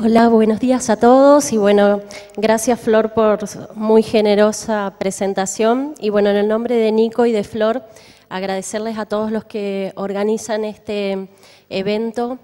Hola, buenos días a todos y bueno, gracias Flor por muy generosa presentación. Y bueno, en el nombre de Nico y de Flor, agradecerles a todos los que organizan este evento,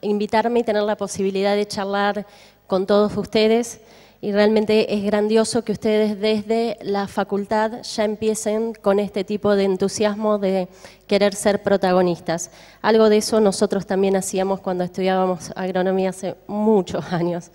invitarme y tener la posibilidad de charlar con todos ustedes y realmente es grandioso que ustedes desde la facultad ya empiecen con este tipo de entusiasmo de querer ser protagonistas. Algo de eso nosotros también hacíamos cuando estudiábamos agronomía hace muchos años.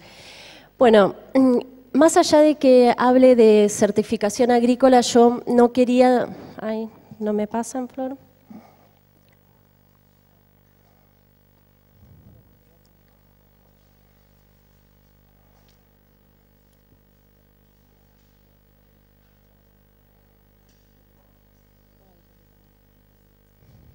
Bueno, más allá de que hable de certificación agrícola, yo no quería... Ay, ¿no me pasan, Flor?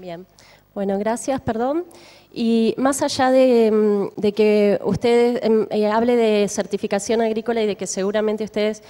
Bien, bueno, gracias, perdón. Y más allá de, mm, que usted em, eh, hable de certificación agrícola y de que seguramente ustedes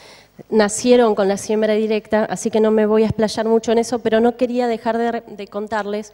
nacieron con la siembra directa, así que no me voy a explayar mucho en eso, pero no quería dejar de contarles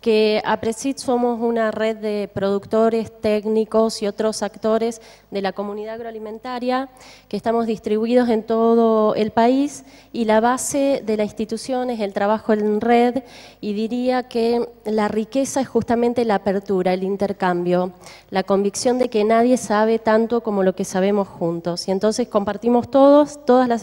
que APRESID somos una red de productores, técnicos y otros actores de la comunidad agroalimentaria que estamos distribuidos en todo el país y la base de la institución es el trabajo en red y diría que la riqueza es justamente la apertura, el intercambio, la convicción de que nadie sabe tanto como lo que sabemos juntos. Y entonces compartimos todos, todas las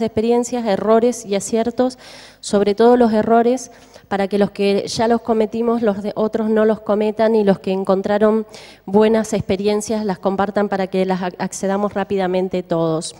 experiencias, errores y aciertos, sobre todo los errores para que los que ya los cometimos, los de otros no los cometan y los que encontraron buenas experiencias las compartan para que las accedamos rápidamente todos.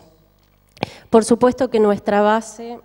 Por supuesto que nuestra base,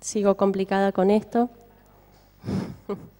sigo complicada con esto,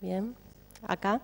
Bien, acá.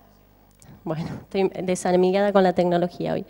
Bueno, estoy desamigada con la tecnología hoy.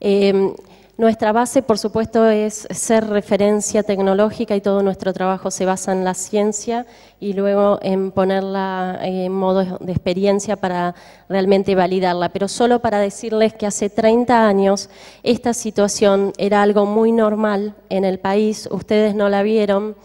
Em, nuestra base, por supuesto, es ser referencia tecnológica y todo nuestro trabajo se basa en la ciencia y luego en ponerla en modo de experiencia para realmente validarla. Pero solo para decirles que hace 30 años esta situación era algo muy normal en el país, ustedes no la vieron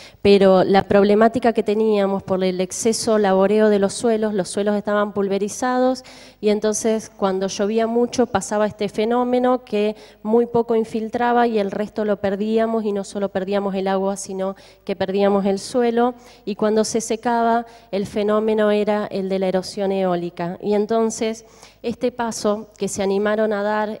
pero la problemática que teníamos por el exceso laboreo de los suelos, los suelos estaban pulverizados y entonces cuando llovía mucho pasaba este fenómeno que muy poco infiltraba y el resto lo perdíamos y no solo perdíamos el agua, sino que perdíamos el suelo y cuando se secaba el fenómeno era el de la erosión eólica. Y entonces este paso que se animaron a dar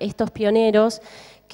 estos pioneros,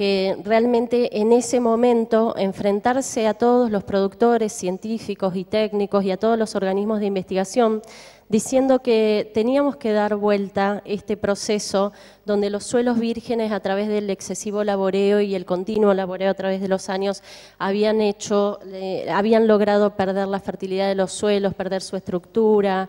que realmente en ese momento enfrentarse a todos los productores científicos y técnicos y a todos los organismos de investigación diciendo que teníamos que dar vuelta este proceso donde los suelos vírgenes a través del excesivo laboreo y el continuo laboreo a través de los años habían hecho, eh, habían logrado perder la fertilidad de los suelos, perder su estructura,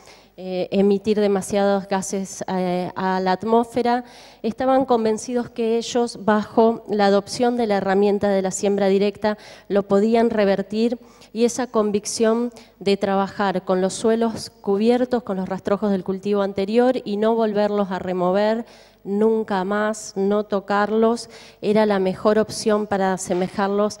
eh, emitir demasiados gases eh, a la atmósfera, estaban convencidos que ellos, bajo la adopción de la herramienta de la siembra directa, lo podían revertir y esa convicción de trabajar con los suelos cubiertos, con los rastrojos del cultivo anterior y no volverlos a remover, nunca más, no tocarlos, era la mejor opción para asemejarlos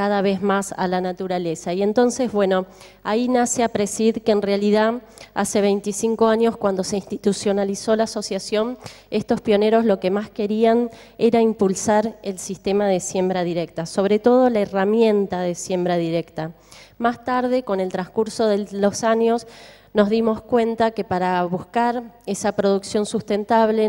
cada vez más a la naturaleza. Y entonces, bueno, ahí nace APRESID, que en realidad hace 25 años, cuando se institucionalizó la asociación, estos pioneros lo que más querían era impulsar el sistema de siembra directa, sobre todo la herramienta de siembra directa. Más tarde, con el transcurso de los años, nos dimos cuenta que para buscar esa producción sustentable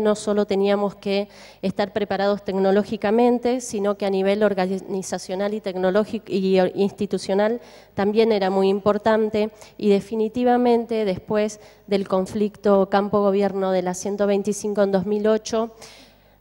no solo teníamos que estar preparados tecnológicamente, sino que a nivel organizacional y tecnológico y institucional también era muy importante. Y definitivamente después del conflicto campo-gobierno de la 125 en 2008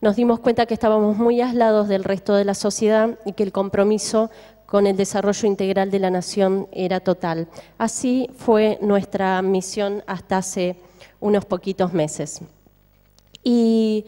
nos dimos cuenta que estábamos muy aislados del resto de la sociedad y que el compromiso con el desarrollo integral de la nación era total. Así fue nuestra misión hasta hace unos poquitos meses. Y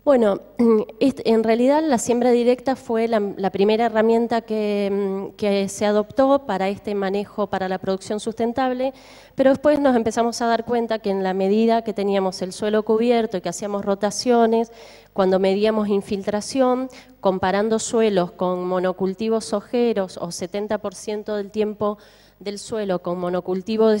Bueno, en realidad la siembra directa fue la, primera herramienta mm, que, se adoptó para este manejo, para la producción sustentable, pero después nos empezamos a dar cuenta que en la medida que teníamos el suelo cubierto y que hacíamos rotaciones, cuando medíamos infiltración, comparando suelos con monocultivos ojeros o 70% del tiempo del suelo con monocultivo de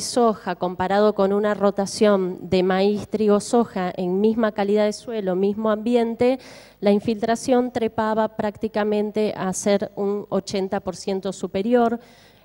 soja comparado con una rotación de maíz, trigo, soja en misma calidad de suelo, mismo ambiente, la infiltración trepaba prácticamente a ser un 80% superior.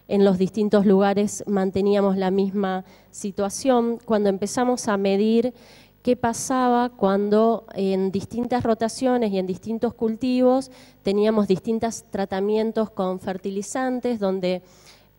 En los distintos lugares manteníamos la misma situación. Cuando empezamos a medir qué pasaba cuando en distintas rotaciones y en distintos cultivos teníamos distintos tratamientos con fertilizantes, donde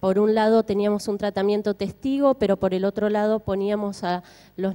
por un lado teníamos un tratamiento testigo, pero por el otro lado poníamos a los,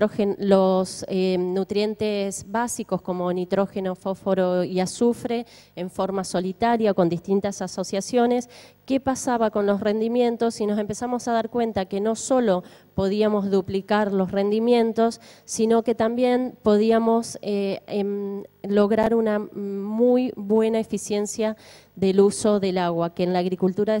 los eh, nutrientes básicos como nitrógeno, fósforo y azufre en forma solitaria con distintas asociaciones. ¿Qué pasaba con los rendimientos? Y nos empezamos a dar cuenta que no solo podíamos duplicar los rendimientos, sino que también podíamos eh, em, lograr una muy buena eficiencia del uso del agua, que en la agricultura de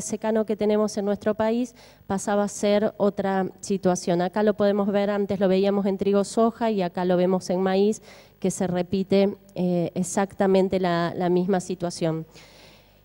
secano que tenemos en nuestro país pasaba a ser otra situación. Acá lo podemos ver, antes lo veíamos en trigo soja y acá lo vemos en maíz, que se repite eh, exactamente la misma situación.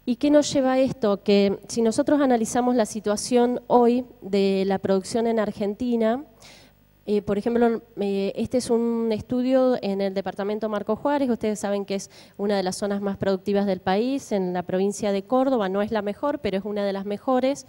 ¿Y qué nos lleva a esto? Que si nosotros analizamos la situación hoy de la producción en Argentina, eh, por ejemplo, eh, este es un estudio en el departamento Marco Juárez, ustedes saben que es una de las zonas más productivas del país, en la provincia de Córdoba, no es la mejor, pero es una de las mejores,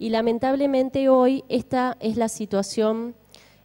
y lamentablemente hoy esta es la situación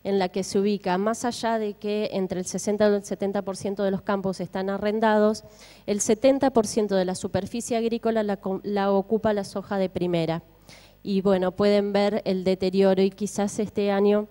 en la que se ubica, más allá de que entre el 60 y el 70% de los campos están arrendados, el 70% de la superficie agrícola la, ocupa la soja de primera. Y bueno, pueden ver el deterioro y quizás este año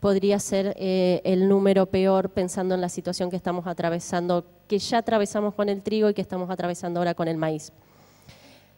podría ser eh, el número peor pensando en la situación que estamos atravesando, que ya atravesamos con el trigo y que estamos atravesando ahora con el maíz.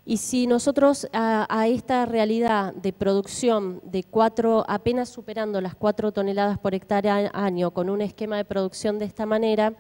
Y si nosotros a, esta realidad de producción de cuatro, apenas superando las cuatro toneladas por hectárea año, con un esquema de producción de esta manera,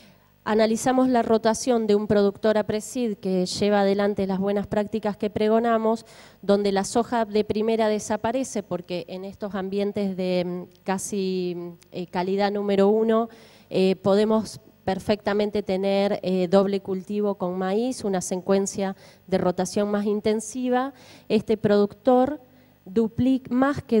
analizamos la rotación de un productor a Presid que lleva adelante las buenas prácticas que pregonamos, donde la soja de primera desaparece porque en estos ambientes de mm, casi eh, calidad número uno eh, podemos perfectamente tener eh, doble cultivo con maíz, una secuencia de rotación más intensiva. Este productor duplica, más que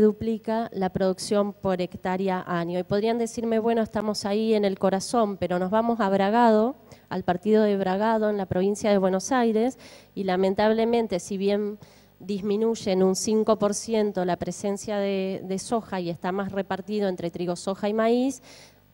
duplica la producción por hectárea año. Y podrían decirme, bueno, estamos ahí en el corazón, pero nos vamos a Bragado, al partido de Bragado en la provincia de Buenos Aires, y lamentablemente, si bien disminuye en un 5% la presencia de, de, soja y está más repartido entre trigo, soja y maíz,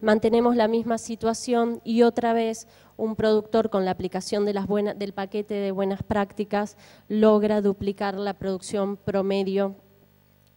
mantenemos la misma situación y otra vez un productor con la aplicación de las del paquete de buenas prácticas logra duplicar la producción promedio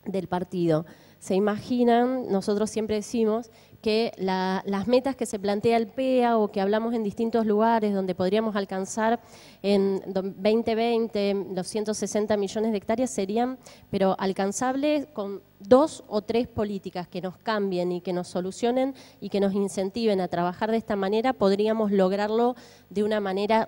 del partido. Se imaginan, nosotros siempre decimos que las metas que se plantea el PEA o que hablamos en distintos lugares donde podríamos alcanzar en 2020 los 160 millones de hectáreas serían, pero alcanzables con dos o tres políticas que nos cambien y que nos solucionen y que nos incentiven a trabajar de esta manera, podríamos lograrlo de una manera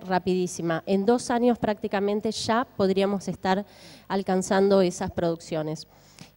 rapidísima. En dos años prácticamente ya podríamos estar alcanzando esas producciones.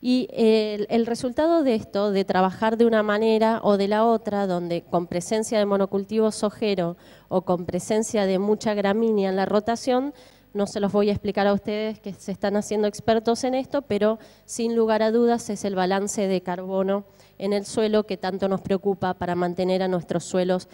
Y el, resultado de esto, de trabajar de una manera o de la otra, donde con presencia de monocultivo sojero o con presencia de mucha gramínea en la rotación, no se los voy a explicar a ustedes que se están haciendo expertos en esto, pero sin lugar a dudas es el balance de carbono en el suelo que tanto nos preocupa para mantener a nuestros suelos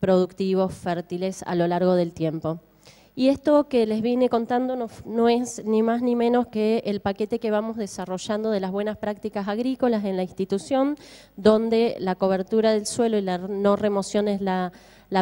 productivos, fértiles a lo largo del tiempo. Y esto que les vine contando no, es ni más ni menos que el paquete que vamos desarrollando de las buenas prácticas agrícolas en la institución, donde la cobertura del suelo y la no remoción es la,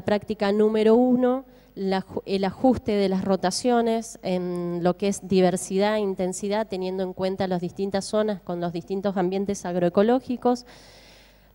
práctica número uno, el ajuste de las rotaciones en lo que es diversidad e intensidad, teniendo en cuenta las distintas zonas con los distintos ambientes agroecológicos,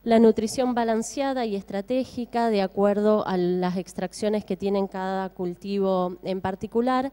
la nutrición balanceada y estratégica de acuerdo a las extracciones que tienen cada cultivo en particular,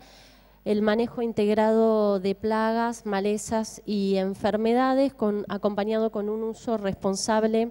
el manejo integrado de plagas, malezas y enfermedades acompañado con un uso responsable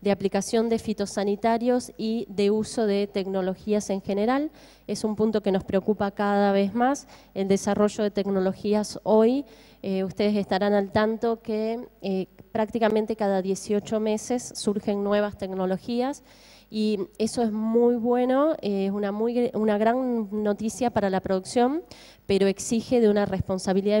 de aplicación de fitosanitarios y de uso de tecnologías en general. Es un punto que nos preocupa cada vez más, el desarrollo de tecnologías hoy. Eh, ustedes estarán al tanto que eh, prácticamente cada 18 meses surgen nuevas tecnologías y eso es muy bueno, es una, una gran noticia para la producción, pero exige de una responsabilidad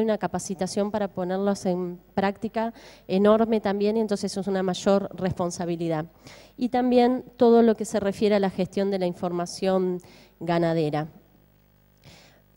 y una capacitación para ponerlos en práctica enorme también, entonces es una mayor responsabilidad. Y también todo lo que se refiere a la gestión de la información ganadera.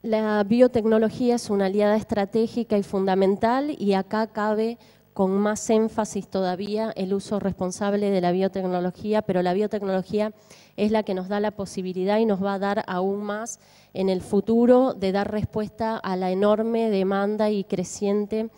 La biotecnología es una aliada estratégica y fundamental y acá cabe con más énfasis todavía el uso responsable de la biotecnología, pero la biotecnología es la que nos da la posibilidad y nos va a dar aún más en el futuro de dar respuesta a la enorme demanda y creciente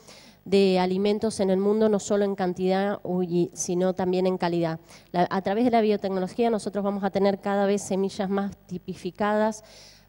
de alimentos en el mundo, no solo en cantidad, sino también en calidad. a través de la biotecnología nosotros vamos a tener cada vez semillas más tipificadas,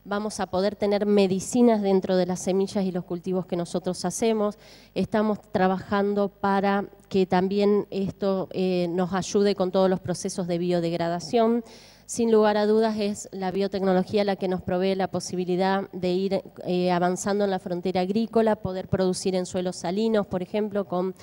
vamos a poder tener medicinas dentro de las semillas y los cultivos que nosotros hacemos. Estamos trabajando para que también esto eh, nos ayude con todos los procesos de biodegradación sin lugar a dudas es la biotecnología la que nos provee la posibilidad de ir eh, avanzando en la frontera agrícola, poder producir en suelos salinos, por ejemplo, con,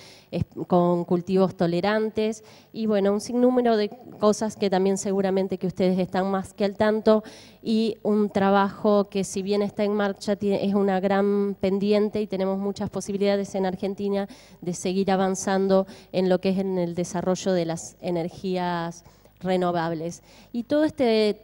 cultivos tolerantes y bueno, un sinnúmero de cosas que también seguramente que ustedes están más que al tanto y un trabajo que si bien está en marcha es una gran pendiente y tenemos muchas posibilidades en Argentina de seguir avanzando en lo que es en el desarrollo de las energías renovables. Y todo este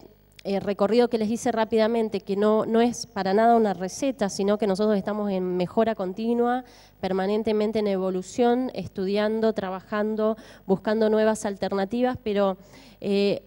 eh, recorrido que les hice rápidamente, que no, no es para nada una receta, sino que nosotros estamos en mejora continua, permanentemente en evolución, estudiando, trabajando, buscando nuevas alternativas, pero eh,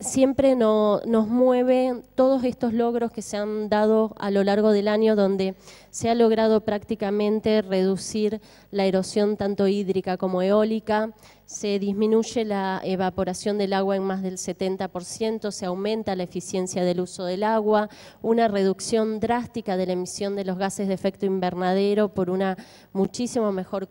siempre nos mueve todos estos logros que se han dado a lo largo del año, donde se ha logrado prácticamente reducir la erosión tanto hídrica como eólica, se disminuye la evaporación del agua en más del 70%, se aumenta la eficiencia del uso del agua, una reducción drástica de la emisión de los gases de efecto invernadero por una muchísimo mejor,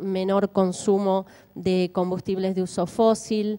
menor consumo de combustibles de uso fósil,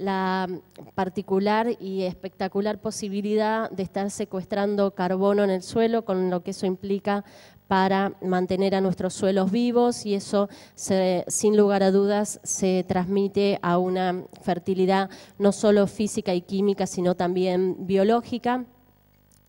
la particular y espectacular posibilidad de estar secuestrando carbono en el suelo, con lo que eso implica para mantener a nuestros suelos vivos y eso, sin lugar a dudas, se transmite a una fertilidad no solo física y química, sino también biológica.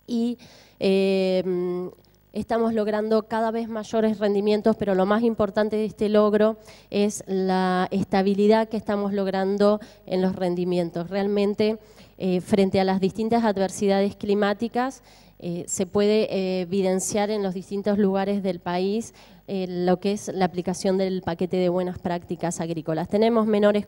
Y eh, estamos logrando cada vez mayores rendimientos, pero lo más importante de este logro es la estabilidad que estamos logrando en los rendimientos. Realmente, eh, frente a las distintas adversidades climáticas, eh, se puede eh, evidenciar en los distintos lugares del país eh, lo que es la aplicación del paquete de buenas prácticas agrícolas. Tenemos menores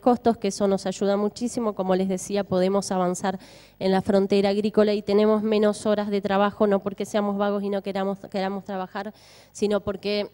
costos, que eso nos ayuda muchísimo, como les decía, podemos avanzar en la frontera agrícola y tenemos menos horas de trabajo, no porque seamos vagos y no queramos, queramos trabajar, sino porque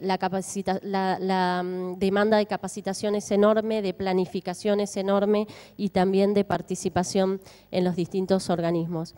la, la, mm, demanda de capacitación es enorme, de planificación es enorme y también de participación en los distintos organismos.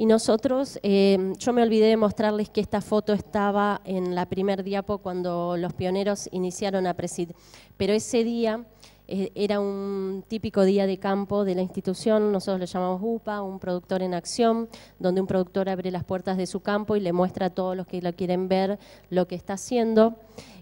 Y nosotros, eh, yo me olvidé de mostrarles que esta foto estaba en la primer diapo cuando los pioneros iniciaron a Presid, pero ese día eh, era un típico día de campo de la institución, nosotros lo llamamos UPA, un productor en acción, donde un productor abre las puertas de su campo y le muestra a todos los que lo quieren ver lo que está haciendo.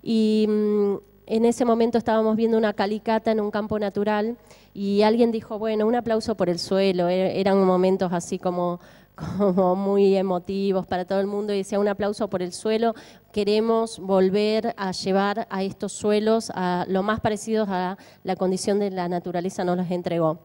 Y mm, en ese momento estábamos viendo una calicata en un campo natural y alguien dijo, bueno, un aplauso por el suelo, e-, eran momentos así como como muy emotivos para todo el mundo y decía un aplauso por el suelo. Queremos volver a llevar a estos suelos a lo más parecidos a la condición de la naturaleza nos los entregó.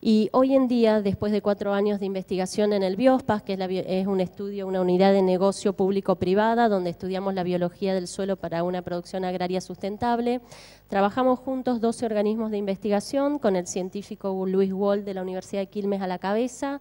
Y hoy en día, después de cuatro años de investigación en el BIOSPAS, que es, un estudio, una unidad de negocio público-privada, donde estudiamos la biología del suelo para una producción agraria sustentable, trabajamos juntos 12 organismos de investigación, con el científico Luis Wall de la Universidad de Quilmes a la cabeza,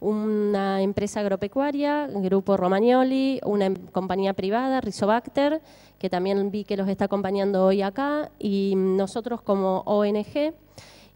una empresa agropecuaria, Grupo Romagnoli, una em, compañía privada, Rizobacter, que también vi que los está acompañando hoy acá, y nosotros como ONG.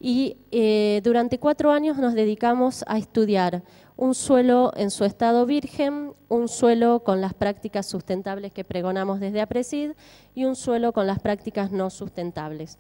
Y eh, durante cuatro años nos dedicamos a estudiar un suelo en su estado virgen, un suelo con las prácticas sustentables que pregonamos desde APRESID y un suelo con las prácticas no sustentables.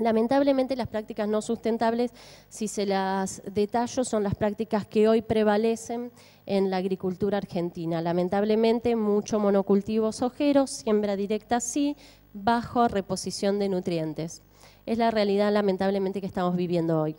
Lamentablemente las prácticas no sustentables, si se las detallo, son las prácticas que hoy prevalecen en la agricultura argentina. Lamentablemente mucho monocultivo sojeros, siembra directa sí, bajo reposición de nutrientes. Es la realidad lamentablemente que estamos viviendo hoy.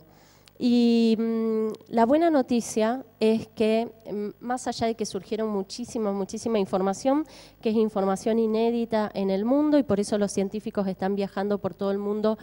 Y mm, la buena noticia es que, mm, más allá de que surgieron muchísima, muchísima información, que es información inédita en el mundo y por eso los científicos están viajando por todo el mundo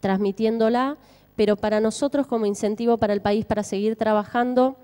transmitiéndola, pero para nosotros como incentivo para el país para seguir trabajando,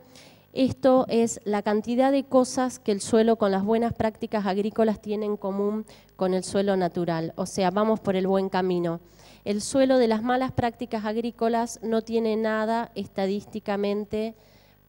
esto es la cantidad de cosas que el suelo con las buenas prácticas agrícolas tiene en común con el suelo natural. O sea, vamos por el buen camino. El suelo de las malas prácticas agrícolas no tiene nada estadísticamente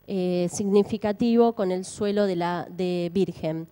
eh, significativo con el suelo de, la, de virgen,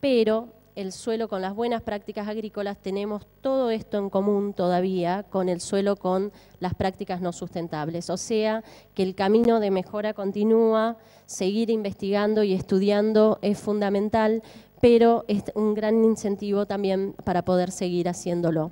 pero el suelo con las buenas prácticas agrícolas tenemos todo esto en común todavía con el suelo con las prácticas no sustentables. O sea, que el camino de mejora continúa, seguir investigando y estudiando es fundamental, pero es un gran incentivo también para poder seguir haciéndolo.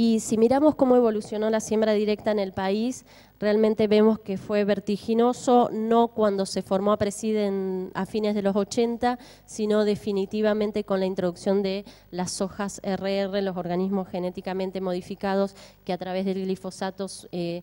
Y si miramos cómo evolucionó la siembra directa en el país, realmente vemos que fue vertiginoso, no cuando se formó a Presiden a fines de los 80, sino definitivamente con la introducción de las sojas RR, los organismos genéticamente modificados que a través del glifosato eh,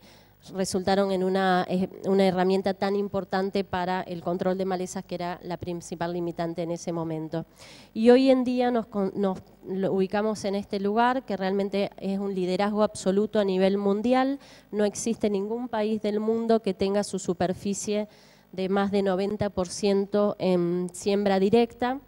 resultaron en una, eh, una, herramienta tan importante para el control de malezas que era la principal limitante en ese momento. Y hoy en día nos, nos ubicamos en este lugar que realmente es un liderazgo absoluto a nivel mundial. No existe ningún país del mundo que tenga su superficie de más de 90% en siembra directa.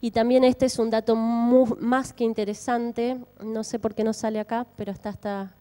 Y también este es un dato más que interesante, no sé por qué no sale acá, pero está hasta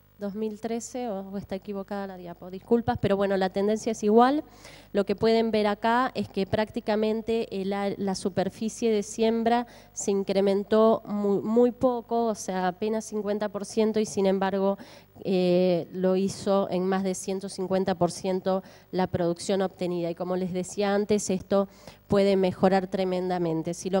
2013 o está equivocada la diapo, disculpas, pero bueno, la tendencia es igual. Lo que pueden ver acá es que prácticamente la, superficie de siembra se incrementó muy, poco, o sea, apenas 50% y sin embargo eh, lo hizo en más de 150% la producción obtenida. Y como les decía antes, esto puede mejorar tremendamente. Si lo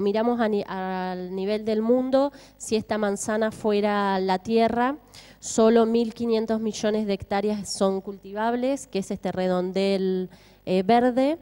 miramos al nivel del mundo, si esta manzana fuera la tierra, Solo 1.500 millones de hectáreas son cultivables, que es este redondel eh, verde.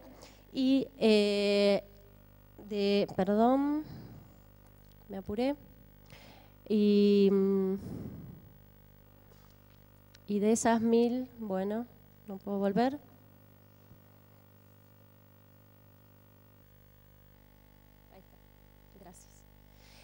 Y eh, de, perdón, me apuré. Y, mm, y de esas mil, bueno, no puedo volver.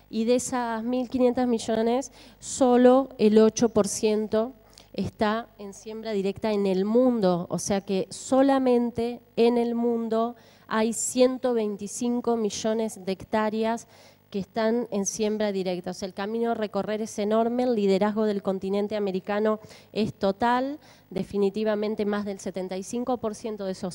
y de esas 1.500 millones, solo el 8% está en siembra directa en el mundo, o sea que solamente en el mundo hay 125 millones de hectáreas que están en siembra directa. O sea, el camino a recorrer es enorme, el liderazgo del continente americano es total, definitivamente más del 75% de esos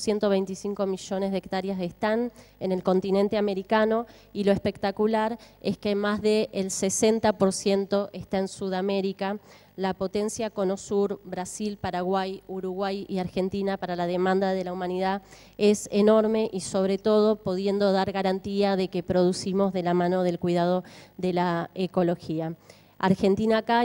125 millones de hectáreas están en el continente americano y lo espectacular es que más del 60% está en Sudamérica, la potencia Cono Sur, Brasil, Paraguay, Uruguay y Argentina para la demanda de la humanidad es enorme y sobre todo pudiendo dar garantía de que producimos de la mano del cuidado de la ecología. Argentina acá,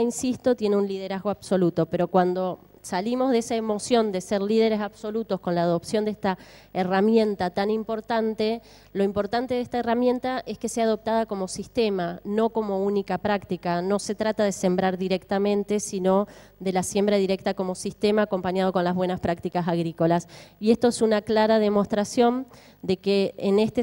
insisto, tiene un liderazgo absoluto, pero cuando salimos de esa emoción de ser líderes absolutos con la adopción de esta herramienta tan importante, lo importante de esta herramienta es que sea adoptada como sistema, no como única práctica. No se trata de sembrar directamente, sino de la siembra directa como sistema acompañado con las buenas prácticas agrícolas. Y esto es una clara demostración de que en este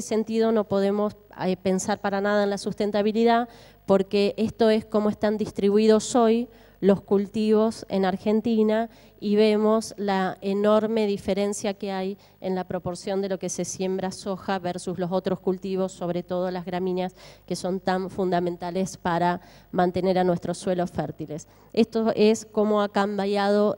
sentido no podemos eh, pensar para nada en la sustentabilidad, porque esto es como están distribuidos hoy los cultivos en Argentina y vemos la enorme diferencia que hay en la proporción de lo que se siembra soja versus los otros cultivos, sobre todo las gramíneas, que son tan fundamentales para mantener a nuestros suelos fértiles. Esto es cómo ha cambiado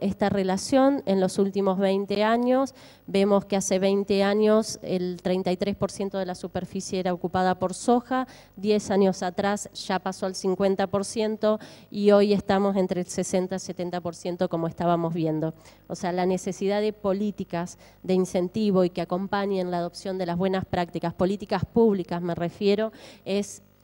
esta relación en los últimos 20 años. Vemos que hace 20 años el 33% de la superficie era ocupada por soja, 10 años atrás ya pasó al 50% y hoy estamos entre el 60 y 70% como estábamos viendo. O sea, la necesidad de políticas de incentivo y que acompañen la adopción de las buenas prácticas, políticas públicas me refiero, es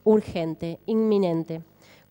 urgente, inminente.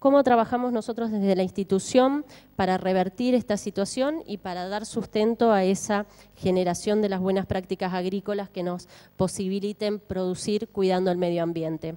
Cómo trabajamos nosotros desde la institución para revertir esta situación y para dar sustento a esa generación de las buenas prácticas agrícolas que nos posibiliten producir cuidando el medio ambiente.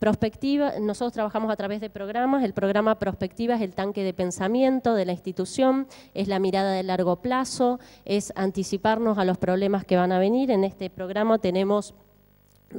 Prospectiva, nosotros trabajamos a través de programas, el programa Prospectiva es el tanque de pensamiento de la institución, es la mirada de largo plazo, es anticiparnos a los problemas que van a venir. En este programa tenemos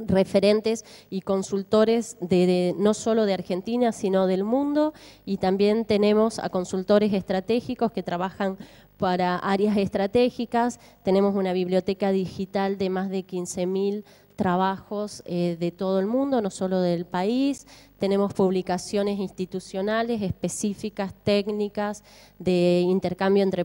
referentes y consultores de, no solo de Argentina, sino del mundo, y también tenemos a consultores estratégicos que trabajan para áreas estratégicas, tenemos una biblioteca digital de más de 15.000 trabajos eh, de todo el mundo, no solo del país. Tenemos publicaciones institucionales específicas, técnicas, de intercambio entre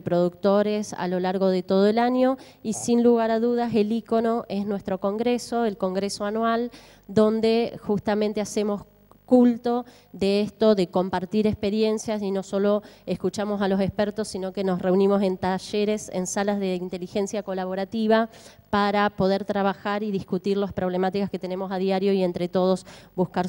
productores a lo largo de todo el año y sin lugar a dudas el icono es nuestro congreso, el congreso anual, donde justamente hacemos culto de esto, de compartir experiencias y no solo escuchamos a los expertos, sino que nos reunimos en talleres, en salas de inteligencia colaborativa para poder trabajar y discutir las problemáticas que tenemos a diario y entre todos buscar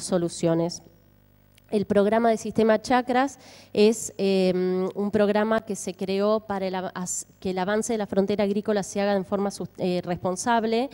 soluciones. El programa de Sistema Chakras es em, un programa que se creó para que el avance de la frontera agrícola se haga en forma eh, responsable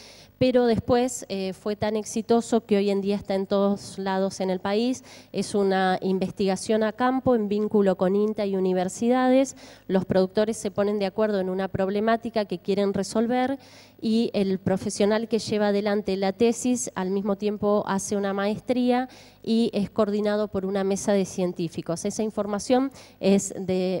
pero después eh, fue tan exitoso que hoy en día está en todos lados en el país. Es una investigación a campo en vínculo con INTA y universidades. Los productores se ponen de acuerdo en una problemática que quieren resolver y el profesional que lleva adelante la tesis al mismo tiempo hace una maestría y es coordinado por una mesa de científicos. Esa información es de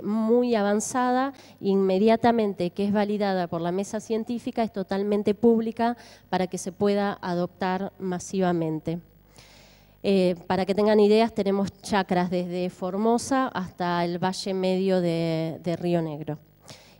muy avanzada, inmediatamente que es validada por la mesa científica es totalmente pública para que se pueda adoptar masivamente. Eh, para que tengan ideas, tenemos chacras desde Formosa hasta el Valle Medio de Río Negro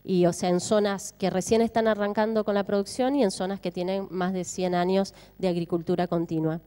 y o sea, en zonas que recién están arrancando con la producción y en zonas que tienen más de 100 años de agricultura continua.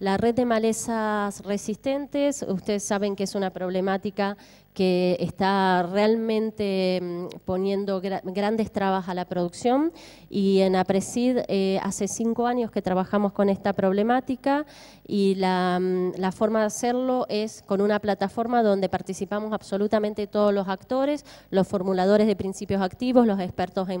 La red de malezas resistentes, ustedes saben que es una problemática que está realmente mm, poniendo grandes trabas a la producción y en APRESID eh, hace cinco años que trabajamos con esta problemática y mm, la, forma de hacerlo es con una plataforma donde participamos absolutamente todos los actores, los formuladores de principios activos, los expertos en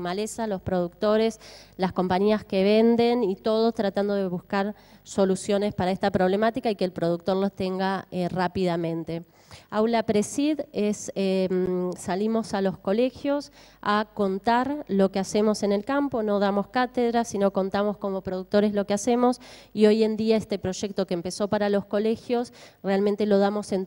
maleza, los productores, las compañías que venden y todos tratando de buscar soluciones para esta problemática y que el productor los tenga eh, rápidamente. Aula Presid es, em, salimos a los colegios a contar lo que hacemos en el campo, no damos cátedra, sino contamos como productores lo que hacemos. Y hoy en día este proyecto que empezó para los colegios realmente lo damos en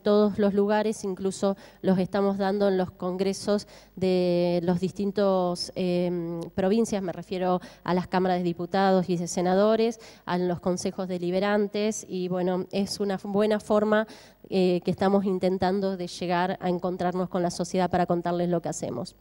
todos los lugares, incluso los estamos dando en los congresos de los distintos em, provincias, me refiero a las cámaras de diputados y de senadores, a los consejos deliberantes. Y bueno, es una buena forma eh, que estamos intentando de llegar a encontrarnos con la sociedad para contarles lo que hacemos.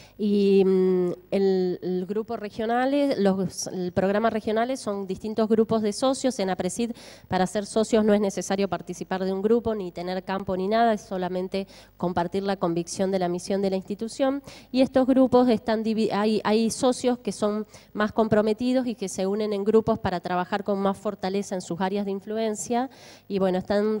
Y mm, el, grupo regionales, los programas regionales son distintos grupos de socios. En APRESID, para ser socios no es necesario participar de un grupo, ni tener campo, ni nada, es solamente compartir la convicción de la misión de la institución. Y estos grupos están hay, hay socios que son más comprometidos y que se unen en grupos para trabajar con más fortaleza en sus áreas de influencia. Y bueno, están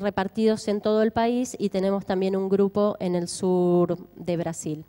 repartidos en todo el país y tenemos también un grupo en el sur de Brasil.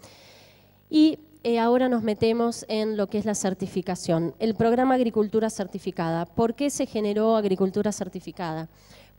Y eh, ahora nos metemos en lo que es la certificación. El programa Agricultura Certificada. ¿Por qué se generó Agricultura Certificada?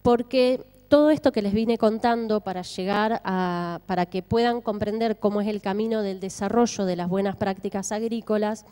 Porque todo esto que les vine contando para llegar a, para que puedan comprender cómo es el camino del desarrollo de las buenas prácticas agrícolas,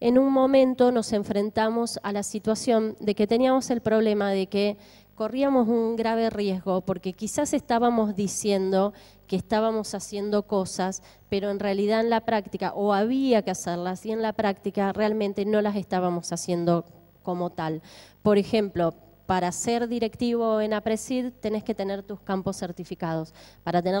en un momento nos enfrentamos a la situación de que teníamos el problema de que corríamos un grave riesgo porque quizás estábamos diciendo que estábamos haciendo cosas, pero en realidad en la práctica, o había que hacerlas, y en la práctica realmente no las estábamos haciendo como tal. Por ejemplo, para ser directivo en APRESID tenés que tener tus campos certificados, para tener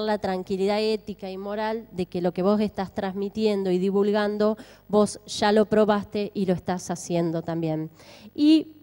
la tranquilidad ética y moral de que lo que vos estás transmitiendo y divulgando, vos ya lo probaste y lo estás haciendo también. Y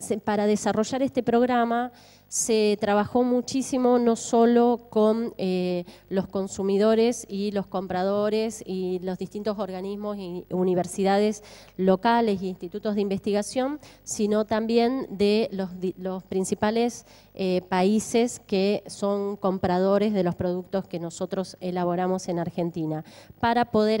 para desarrollar este programa se trabajó muchísimo no solo con eh, los consumidores y los compradores y los distintos organismos y universidades locales e institutos de investigación, sino también de los, principales eh, países que son compradores de los productos que nosotros elaboramos en Argentina, para poder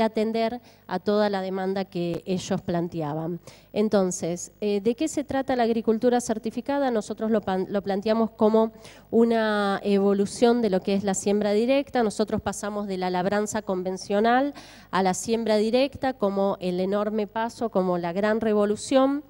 atender a toda la demanda que ellos planteaban. Entonces, eh, ¿de qué se trata la agricultura certificada? Nosotros lo planteamos como una evolución de lo que es la siembra directa. Nosotros pasamos de la labranza convencional a la siembra directa como el enorme paso, como la gran revolución.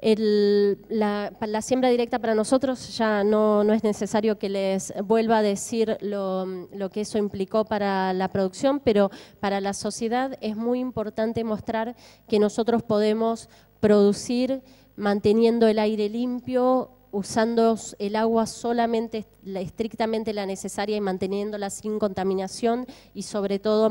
la, siembra directa para nosotros ya no, es necesario que les vuelva a decir lo, que eso implicó para la producción, pero para la sociedad es muy importante mostrar que nosotros podemos producir manteniendo el aire limpio, usando el agua solamente estrictamente la necesaria y manteniéndola sin contaminación y sobre todo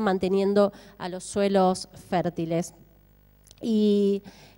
manteniendo a los suelos fértiles.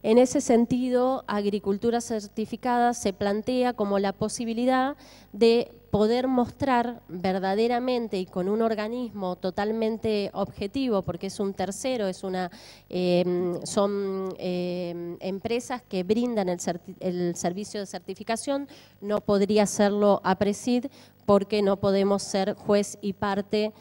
En ese sentido, agricultura certificada se plantea como la posibilidad de poder mostrar verdaderamente y con un organismo totalmente objetivo, porque es un tercero, es una, em, son em, empresas que brindan el, el, servicio de certificación, no podría hacerlo APRESID porque no podemos ser juez y parte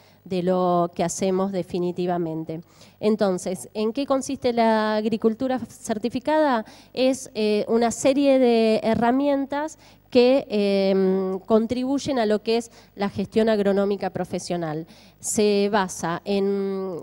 de lo que hacemos definitivamente. Entonces, ¿en qué consiste la agricultura certificada? Es eh, una serie de herramientas que em, contribuyen a lo que es la gestión agronómica profesional. Se basa en,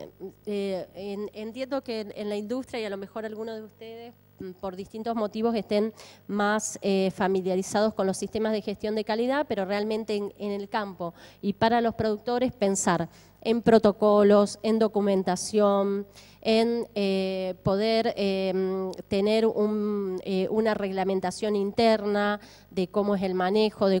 eh, entiendo que en la industria y a lo mejor algunos de ustedes Mm, por distintos motivos estén más eh, familiarizados con los sistemas de gestión de calidad, pero realmente en, el campo y para los productores pensar en protocolos, en documentación, en eh, poder em, tener eh, una reglamentación interna de cómo es el manejo, de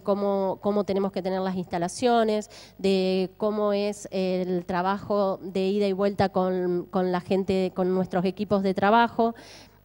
cómo, cómo tenemos que tener las instalaciones, de cómo es el trabajo de ida y vuelta con, con la gente, con nuestros equipos de trabajo.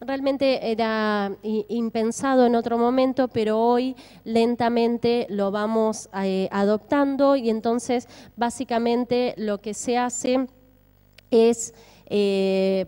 Realmente era impensado en otro momento, pero hoy lentamente lo vamos eh, adoptando y entonces básicamente lo que se hace es... Eh,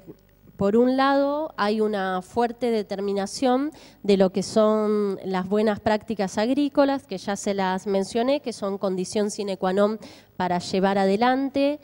por un lado, hay una fuerte determinación de lo que son las buenas prácticas agrícolas, que ya se las mencioné, que son condición sine qua non para llevar adelante.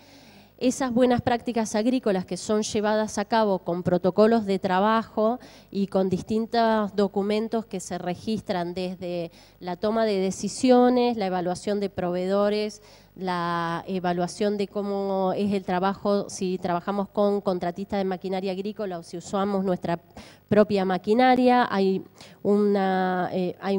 Esas buenas prácticas agrícolas que son llevadas a cabo con protocolos de trabajo y con distintos documentos que se registran desde la toma de decisiones, la evaluación de proveedores, la evaluación de cómo es el trabajo, si trabajamos con contratistas de maquinaria agrícola o si usamos nuestra propia maquinaria. Hay, una, eh, hay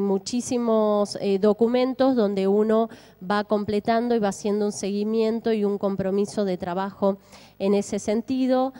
muchísimos eh, documentos donde uno va completando y va haciendo un seguimiento y un compromiso de trabajo en ese sentido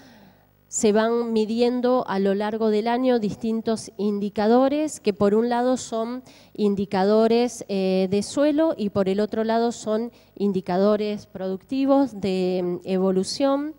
se van midiendo a lo largo del año distintos indicadores que por un lado son indicadores eh, de suelo y por el otro lado son indicadores productivos de mm, evolución.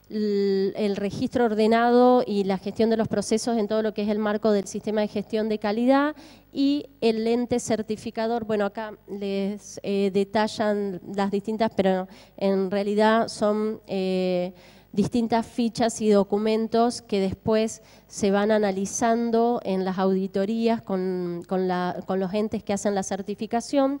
El registro ordenado y la gestión de los procesos en todo lo que es el marco del sistema de gestión de calidad y el lente certificador, bueno acá les eh, detallan las distintas, pero en realidad son eh, distintas fichas y documentos que después se van analizando en las auditorías con, los entes que hacen la certificación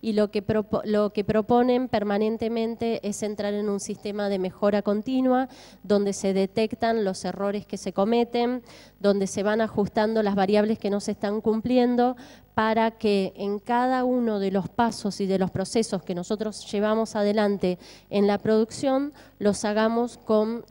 y lo que, lo que proponen permanentemente es entrar en un sistema de mejora continua donde se detectan los errores que se cometen, donde se van ajustando las variables que no se están cumpliendo para que en cada uno de los pasos y de los procesos que nosotros llevamos adelante en la producción los hagamos con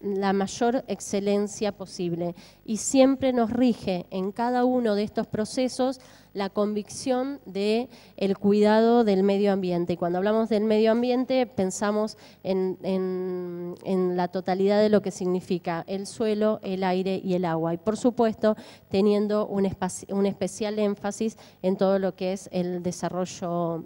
la mayor excelencia posible. Y siempre nos rige en cada uno de estos procesos la convicción de el cuidado del medio ambiente. Y cuando hablamos del medio ambiente pensamos en, la totalidad de lo que significa el suelo, el aire y el agua. Y por supuesto teniendo un, un especial énfasis en todo lo que es el desarrollo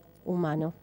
humano.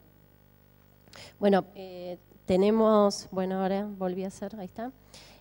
Bueno, eh, tenemos, bueno, ahora volví a hacer, ahí está.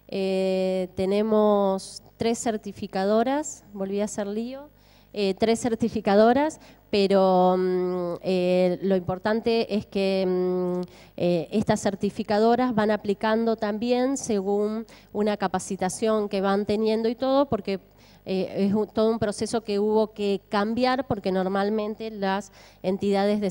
Eh, tenemos tres certificadoras, volví a hacer lío. Eh, tres certificadoras, pero mm, eh, lo importante es que mm, eh, estas certificadoras van aplicando también según una capacitación que van teniendo y todo, porque es todo un proceso que hubo que cambiar porque normalmente las entidades de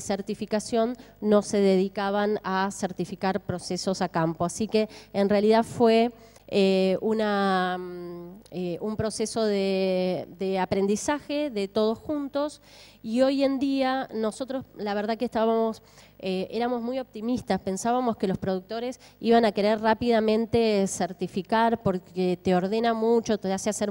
certificación no se dedicaban a certificar procesos a campo. Así que en realidad fue eh, una, mm, eh, un proceso de, de, aprendizaje de todos juntos. Y hoy en día nosotros la verdad que estábamos eh, éramos muy optimistas, pensábamos que los productores iban a querer rápidamente certificar porque te ordena mucho, te hace ser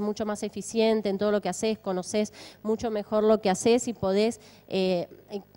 mucho más eficiente en todo lo que haces, conoces mucho mejor lo que haces y podés eh,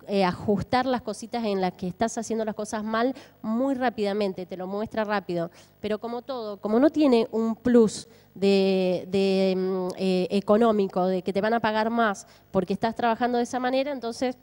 eh, ajustar las cositas en las que estás haciendo las cosas mal muy rápidamente, te lo muestra rápido. Pero como todo, como no tiene un plus de, mm, económico, de que te van a pagar más porque estás trabajando de esa manera, entonces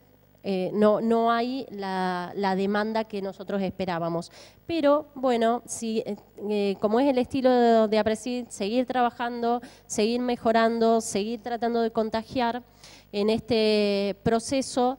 eh, no, no hay la, demanda que nosotros esperábamos. Pero bueno, si, eh, eh, como es el estilo de, de seguir trabajando, seguir mejorando, seguir tratando de contagiar en este proceso,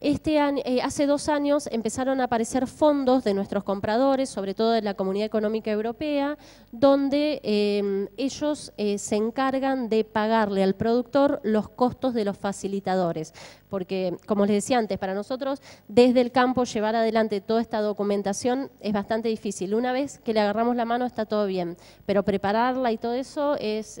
este eh, hace dos años empezaron a aparecer fondos de nuestros compradores, sobre todo de la Comunidad Económica Europea, donde em, ellos eh, se encargan de pagarle al productor los costos de los facilitadores. Porque, como les decía antes, para nosotros desde el campo llevar adelante toda esta documentación es bastante difícil. Una vez que le agarramos la mano está todo bien, pero prepararla y todo eso es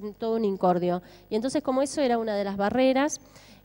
mm, todo un incordio. Y entonces, como eso era una de las barreras,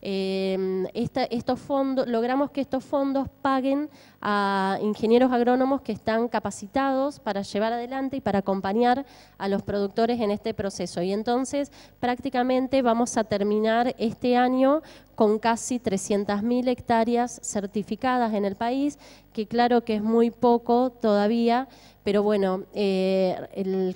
Em, estos fondos, logramos que estos fondos paguen a ingenieros agrónomos que están capacitados para llevar adelante y para acompañar a los productores en este proceso. Y entonces prácticamente vamos a terminar este año con casi 300.000 hectáreas certificadas en el país, que claro que es muy poco todavía, pero bueno, eh, el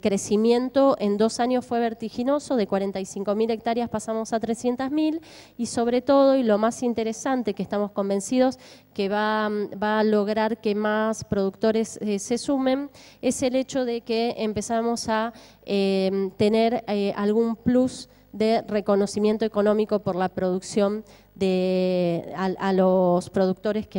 crecimiento en dos años fue vertiginoso, de 45.000 hectáreas pasamos a 300.000 y sobre todo, y lo más interesante que estamos convencidos que va, a lograr que más productores eh, se sumen, es el hecho de que empezamos a eh, tener algún plus de reconocimiento económico por la producción de, a, los productores que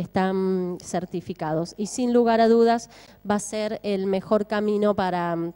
están certificados. Y sin lugar a dudas va a ser el mejor camino para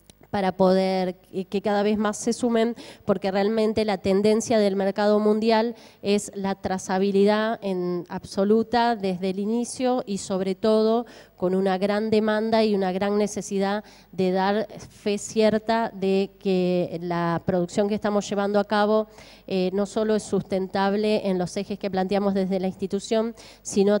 para poder que cada vez más se sumen, porque realmente la tendencia del mercado mundial es la trazabilidad en absoluta desde el inicio y sobre todo con una gran demanda y una gran necesidad de dar fe cierta de que la producción que estamos llevando a cabo eh, no solo es sustentable en los ejes que planteamos desde la institución, sino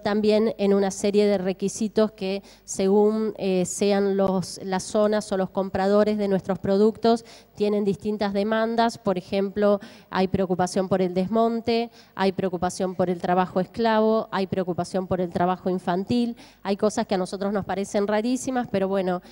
también en una serie de requisitos que según eh, sean los, las zonas o los compradores de nuestros productos, tienen distintas demandas, por ejemplo, hay preocupación por el desmonte, hay preocupación por el trabajo esclavo, hay preocupación por el trabajo infantil, hay cosas que a nosotros nos parecen rarísimas, pero bueno,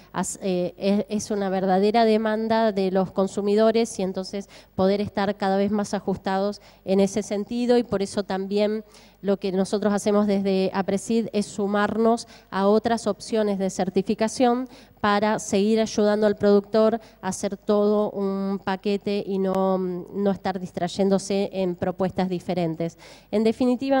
eh, es una verdadera demanda de los consumidores y entonces poder estar cada vez más ajustados en ese sentido. Y por eso también lo que nosotros hacemos desde APRESID es sumarnos a otras opciones de certificación para seguir ayudando al productor a hacer todo un paquete y no, no estar distrayéndose en propuestas diferentes. En definitiva,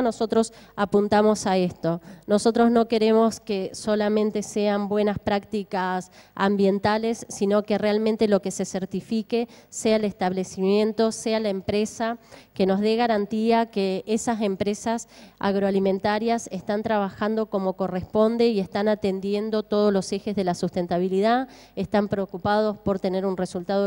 nosotros apuntamos a esto. Nosotros no queremos que solamente sean buenas prácticas ambientales, sino que realmente lo que se certifique sea el establecimiento, sea la empresa, que nos dé garantía que esas empresas agroalimentarias están trabajando como corresponde y están atendiendo todos los ejes de la sustentabilidad, están preocupados por tener un resultado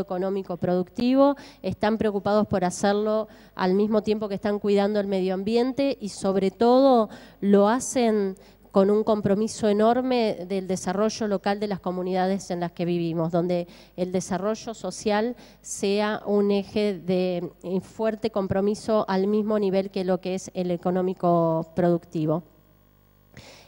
económico productivo, están preocupados por hacerlo al mismo tiempo que están cuidando el medio ambiente y sobre todo lo hacen con un compromiso enorme del desarrollo local de las comunidades en las que vivimos, donde el desarrollo social sea un eje de fuerte compromiso al mismo nivel que lo que es el económico productivo.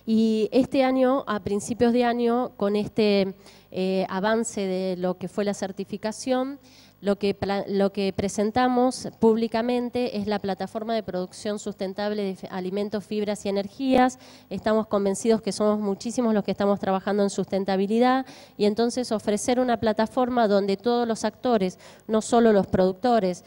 Y este año, a principios de año, con este eh, avance de lo que fue la certificación, lo que, lo que presentamos públicamente es la plataforma de producción sustentable de alimentos, fibras y energías. Estamos convencidos que somos muchísimos los que estamos trabajando en sustentabilidad y entonces ofrecer una plataforma donde todos los actores, no solo los productores,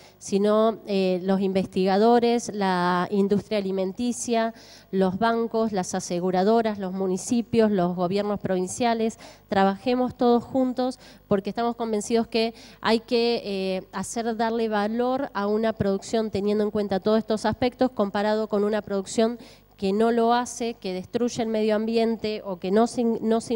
sino eh, los investigadores, la industria alimenticia, los bancos, las aseguradoras, los municipios, los gobiernos provinciales, trabajemos todos juntos porque estamos convencidos que hay que eh, hacer darle valor a una producción teniendo en cuenta todos estos aspectos comparado con una producción que no lo hace, que destruye el medio ambiente o que no se, no se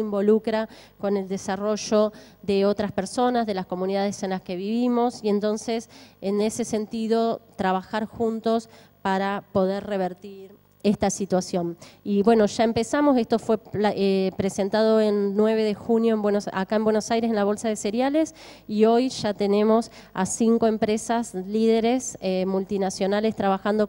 involucra con el desarrollo de otras personas, de las comunidades en las que vivimos. Y entonces en ese sentido trabajar juntos para poder revertir esta situación. Y bueno, ya empezamos, esto fue eh, presentado el 9 de junio en Buenos, acá en Buenos Aires en la Bolsa de Cereales y hoy ya tenemos a cinco empresas líderes eh, multinacionales trabajando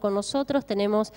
con nosotros. Tenemos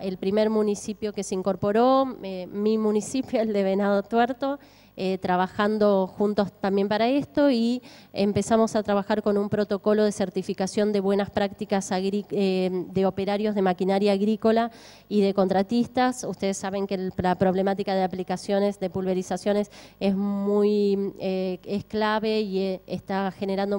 el primer municipio que se incorporó, eh, mi municipio, el de Venado Tuerto, eh, trabajando juntos también para esto y empezamos a trabajar con un protocolo de certificación de buenas prácticas eh, de operarios de maquinaria agrícola y de contratistas. Ustedes saben que la problemática de aplicaciones, de pulverizaciones es muy eh, es clave y está generando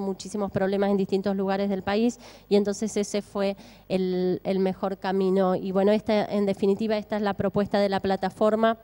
muchísimos problemas en distintos lugares del país y entonces ese fue el, el mejor camino. Y bueno, esta, en definitiva esta es la propuesta de la plataforma.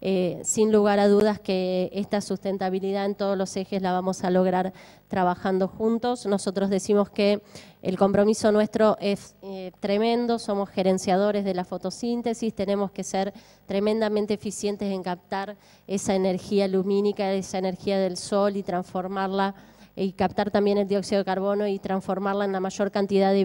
Eh, sin lugar a dudas que esta sustentabilidad en todos los ejes la vamos a lograr trabajando juntos. Nosotros decimos que el compromiso nuestro es eh, tremendo, somos gerenciadores de la fotosíntesis, tenemos que ser tremendamente eficientes en captar esa energía lumínica, esa energía del sol y transformarla y captar también el dióxido de carbono y transformarla en la mayor cantidad de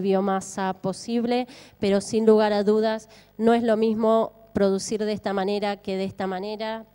biomasa posible, pero sin lugar a dudas no es lo mismo producir de esta manera que de esta manera.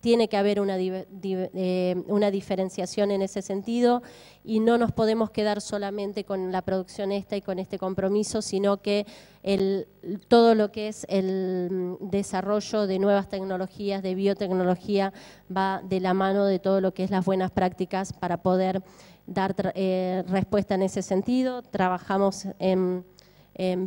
Tiene que haber una, eh, una diferenciación en ese sentido y no nos podemos quedar solamente con la producción esta y con este compromiso, sino que el, todo lo que es el desarrollo de nuevas tecnologías, de biotecnología, va de la mano de todo lo que es las buenas prácticas para poder dar eh, respuesta en ese sentido. Trabajamos en en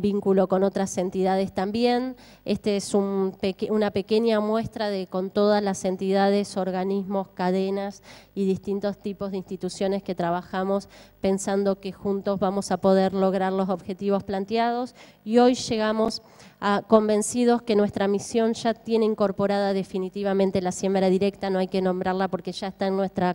vínculo con otras entidades también. Este es una pequeña muestra de con todas las entidades, organismos, cadenas y distintos tipos de instituciones que trabajamos pensando que juntos vamos a poder lograr los objetivos planteados y hoy llegamos a convencidos que nuestra misión ya tiene incorporada definitivamente la siembra directa, no hay que nombrarla porque ya está en nuestra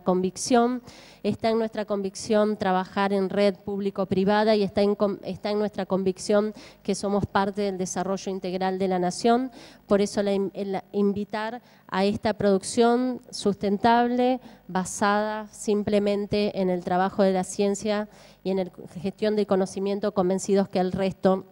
convicción, está en nuestra convicción trabajar en red público-privada y está en, está en nuestra convicción que somos parte del desarrollo integral de la nación, por eso la, invitar a esta producción sustentable basada simplemente en el trabajo de la ciencia y en la gestión de conocimiento, convencidos que el resto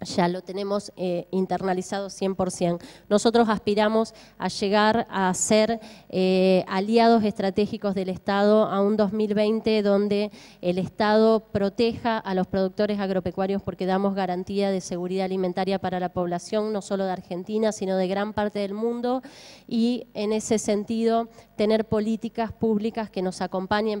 ya lo tenemos eh, internalizado 100%. Nosotros aspiramos a llegar a ser eh, aliados estratégicos del Estado a un 2020 donde el Estado proteja a los productores agropecuarios porque damos garantía de seguridad alimentaria para la población, no solo de Argentina, sino de gran parte del mundo y en ese sentido tener políticas públicas que nos acompañen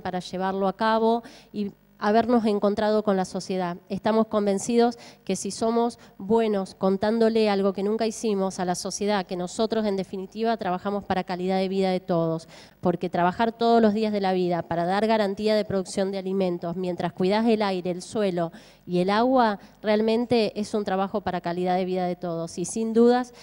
para llevarlo a cabo y habernos encontrado con la sociedad. Estamos convencidos que si somos buenos contándole algo que nunca hicimos a la sociedad, que nosotros en definitiva trabajamos para calidad de vida de todos, porque trabajar todos los días de la vida para dar garantía de producción de alimentos, mientras cuidas el aire, el suelo y el agua, realmente es un trabajo para calidad de vida de todos. Y sin dudas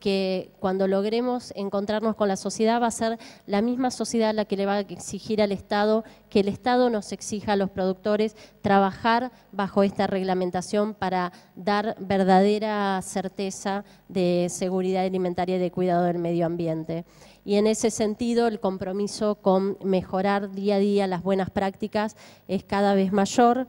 que cuando logremos encontrarnos con la sociedad va a ser la misma sociedad la que le va a exigir al Estado que el Estado nos exija a los productores trabajar bajo esta reglamentación para dar verdadera certeza de seguridad alimentaria y de cuidado del medio ambiente. Y en ese sentido el compromiso con mejorar día a día las buenas prácticas es cada vez mayor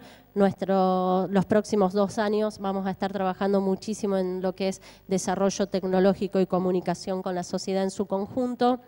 nuestro, los próximos dos años vamos a estar trabajando muchísimo en lo que es desarrollo tecnológico y comunicación con la sociedad en su conjunto.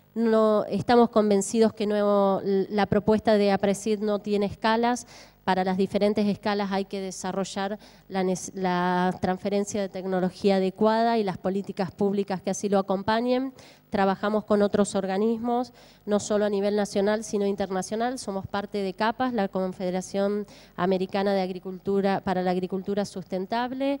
No, estamos convencidos que nuevo, la propuesta de APRESID no tiene escalas, para las diferentes escalas hay que desarrollar la, transferencia de tecnología adecuada y las políticas públicas que así lo acompañen. Trabajamos con otros organismos, no solo a nivel nacional, sino internacional. Somos parte de CAPAS, la Confederación Americana de Agricultura para la Agricultura Sustentable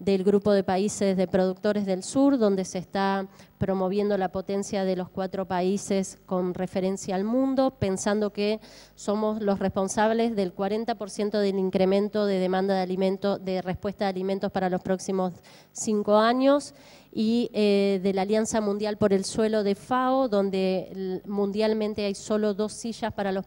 del grupo de países de productores del sur, donde se está promoviendo la potencia de los cuatro países con referencia al mundo, pensando que somos los responsables del 40% del incremento de demanda de alimentos, de respuesta de alimentos para los próximos cinco años y eh, de la Alianza Mundial por el Suelo de FAO, donde mundialmente hay solo dos sillas para los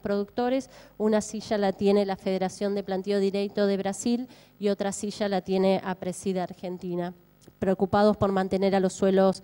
productores. Una silla la tiene la Federación de Planteo Directo de Brasil y otra silla la tiene APRESID Argentina, preocupados por mantener a los suelos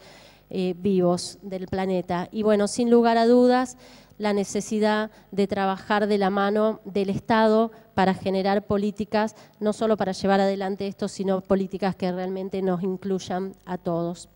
eh, vivos del planeta. Y bueno, sin lugar a dudas, la necesidad de trabajar de la mano del Estado para generar políticas, no solo para llevar adelante esto, sino políticas que realmente nos incluyan a todos.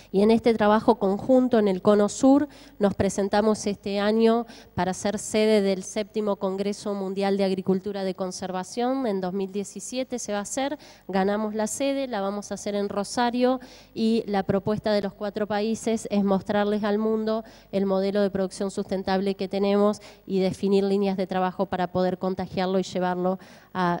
Y en este trabajo conjunto en el Cono Sur nos presentamos este año para ser sede del séptimo Congreso Mundial de Agricultura de Conservación. En 2017 se va a hacer, ganamos la sede, la vamos a hacer en Rosario y la propuesta de los cuatro países es mostrarles al mundo el modelo de producción sustentable que tenemos y definir líneas de trabajo para poder contagiarlo y llevarlo a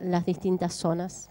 las distintas zonas.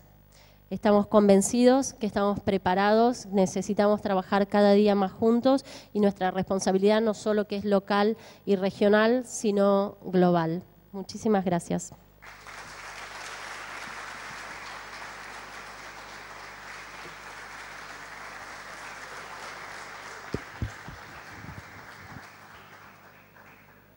Estamos convencidos que estamos preparados, necesitamos trabajar cada día más juntos y nuestra responsabilidad no solo que es local y regional, sino global. Muchísimas gracias.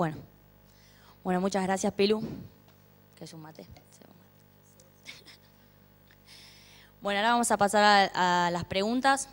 Bueno, bueno, muchas gracias, Pilu. Que es un mate. Bueno, ahora vamos a pasar a, las preguntas.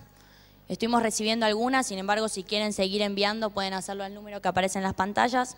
Estuvimos recibiendo algunas, sin embargo, si quieren seguir enviando, pueden hacerlo al número que aparece en las pantallas.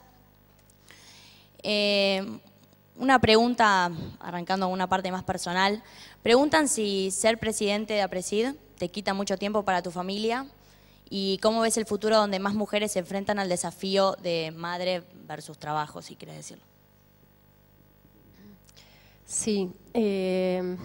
Eh, una pregunta, arrancando una parte más personal. Preguntan si ser presidente de APRESID te quita mucho tiempo para tu familia ¿Y cómo ves el futuro donde más mujeres se enfrentan al desafío de madre versus trabajo, si quieres decirlo? Sí, eh,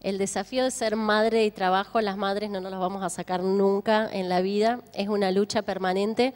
el desafío de ser madre y trabajo, las madres no nos los vamos a sacar nunca en la vida, es una lucha permanente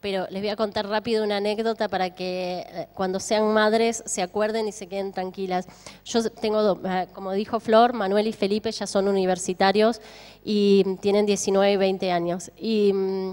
pero les voy a contar rápido una anécdota para que eh, cuando sean madres se acuerden y se queden tranquilas. Yo tengo, eh, como dijo Flor, Manuel y Felipe ya son universitarios y tienen 19 y 20 años. Mm,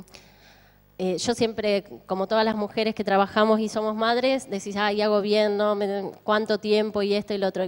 eh, yo siempre, como todas las mujeres que trabajamos y somos madres, decís, ay, hago bien, ¿no? ¿Cuánto tiempo y esto y lo otro?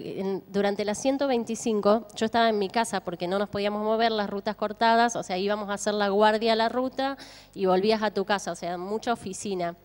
Durante las 125, yo estaba en mi casa porque no nos podíamos mover, las rutas cortadas, o sea, íbamos a hacer la guardia a la ruta y volvías a tu casa, o sea, mucha oficina.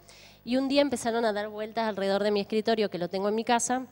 Y un día empezaron a dar vueltas alrededor de mi escritorio, que lo tengo en mi casa.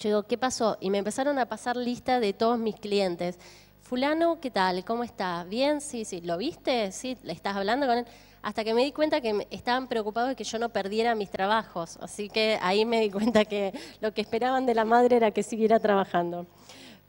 Yo digo, ¿qué pasó? Y me empezaron a pasar lista de todos mis clientes. Fulano, ¿qué tal? ¿Cómo está? ¿Bien? Sí, sí. ¿Lo viste? Sí, ¿le estás hablando con él? Hasta que me di cuenta que estaban preocupados de que yo no perdiera mis trabajos. Así que ahí me di cuenta que lo que esperaban de la madre era que siguiera trabajando.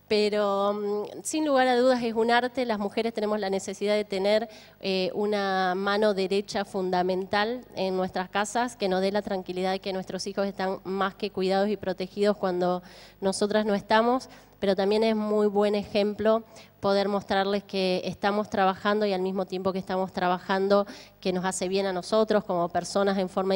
Pero mm, sin lugar a dudas es un arte, las mujeres tenemos la necesidad de tener eh, una mano derecha fundamental en nuestras casas que nos dé la tranquilidad de que nuestros hijos están más que cuidados y protegidos cuando nosotras no estamos, pero también es muy buen ejemplo poder mostrarles que estamos trabajando y al mismo tiempo que estamos trabajando, que nos hace bien a nosotros como personas en forma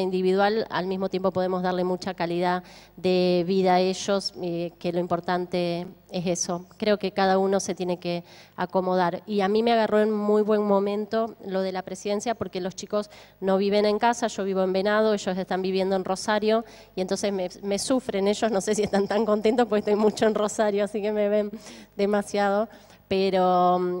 individual, al mismo tiempo podemos darle mucha calidad de vida a ellos, eh, que lo importante es eso. Creo que cada uno se tiene que acomodar. Y a mí me agarró en muy buen momento lo de la presidencia, porque los chicos no viven en casa, yo vivo en Venado, ellos están viviendo en Rosario, y entonces me, me sufren ellos, no sé si están tan contentos porque estoy mucho en Rosario, así que me ven demasiado pero mm,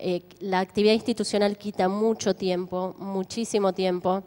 eh, la actividad institucional quita mucho tiempo, muchísimo tiempo,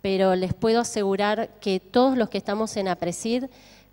pero les puedo asegurar que todos los que estamos en APRESID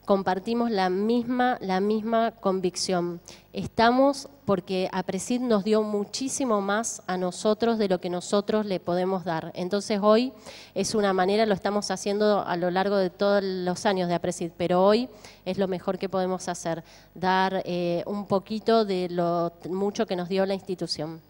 compartimos la misma, la misma convicción. Estamos porque APRESID nos dio muchísimo más a nosotros de lo que nosotros le podemos dar. Entonces hoy es una manera, lo estamos haciendo a lo largo de todos los años de APRESID, pero hoy es lo mejor que podemos hacer, dar eh, un poquito de lo mucho que nos dio la institución.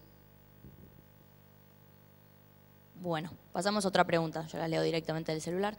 Bueno, pasamos a otra pregunta, yo la leo directamente del celular.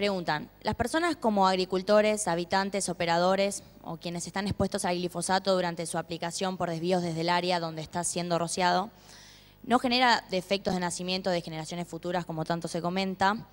Preguntan, ¿las personas como agricultores, habitantes, operadores o quienes están expuestos al glifosato durante su aplicación por desvíos desde el área donde está siendo rociado, no genera defectos de nacimiento de generaciones futuras como tanto se comenta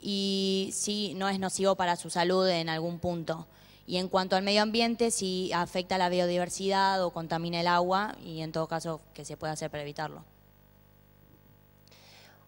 y si no es nocivo para su salud en algún punto? Y en cuanto al medio ambiente, si afecta la biodiversidad o contamina el agua y en todo caso, ¿qué se puede hacer para evitarlo?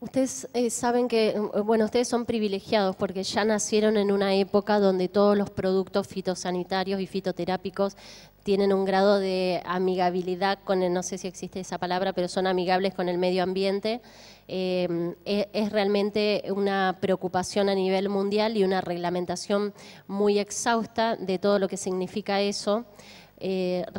Ustedes eh, saben que, eh, bueno, ustedes son privilegiados porque ya nacieron en una época donde todos los productos fitosanitarios y fitoterápicos tienen un grado de amigabilidad con el, no sé si existe esa palabra, pero son amigables con el medio ambiente. Eh, e, es, realmente una preocupación a nivel mundial y una reglamentación muy exhausta de todo lo que significa eso.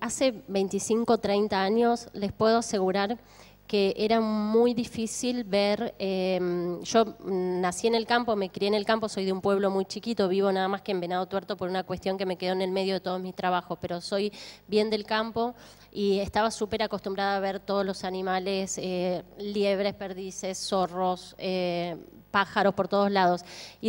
hace 25, 30 años les puedo asegurar que era muy difícil ver, em, yo nací en el campo, me crié en el campo, soy de un pueblo muy chiquito, vivo nada más que en Venado Tuerto por una cuestión que me quedó en el medio de todos mis trabajos, pero soy bien del campo y estaba súper acostumbrada a ver todos los animales, eh, liebres, perdices, zorros, eh, pájaros por todos lados. Y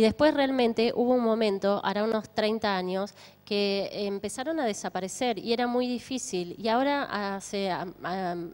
después realmente hubo un momento, hará unos 30 años, que empezaron a desaparecer y era muy difícil. Y ahora, hace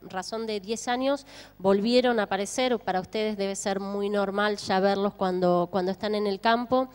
razón de 10 años, volvieron a aparecer. Para ustedes debe ser muy normal ya verlos cuando, cuando están en el campo.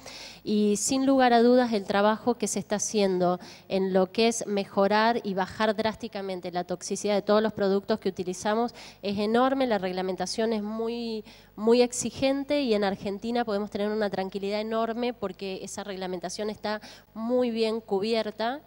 Y sin lugar a dudas, el trabajo que se está haciendo en lo que es mejorar y bajar drásticamente la toxicidad de todos los productos que utilizamos es enorme. La reglamentación es muy, muy exigente y en Argentina podemos tener una tranquilidad enorme porque esa reglamentación está muy bien cubierta.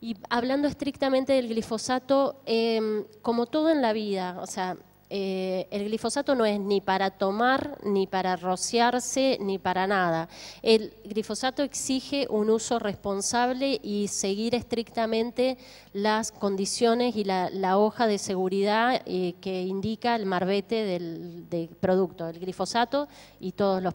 Y hablando estrictamente del glifosato, em, como todo en la vida, o sea, eh, el glifosato no es ni para tomar, ni para rociarse, ni para nada. El glifosato exige un uso responsable y seguir estrictamente las condiciones y la, hoja de seguridad eh, que indica el marbete del, del, producto, el glifosato y todos los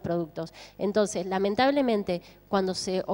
productos. Entonces, lamentablemente, cuando, se eh,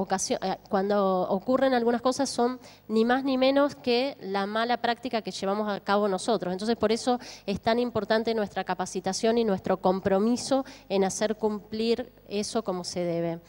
cuando ocurren algunas cosas son ni más ni menos que la mala práctica que llevamos a cabo nosotros. Entonces, por eso es tan importante nuestra capacitación y nuestro compromiso en hacer cumplir eso como se debe.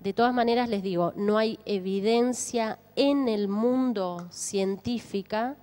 De todas maneras, les digo, no hay evidencia en el mundo científica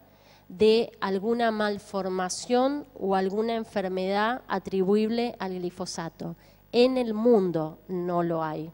de alguna malformación o alguna enfermedad atribuible al glifosato. En el mundo no lo hay.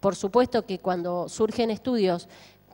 Por supuesto que cuando surgen estudios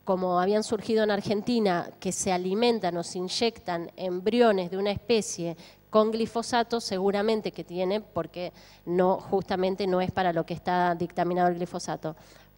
como habían surgido en Argentina, que se alimentan o se inyectan embriones de una especie con glifosato, seguramente que tiene, porque no, justamente no es para lo que está dictaminado el glifosato.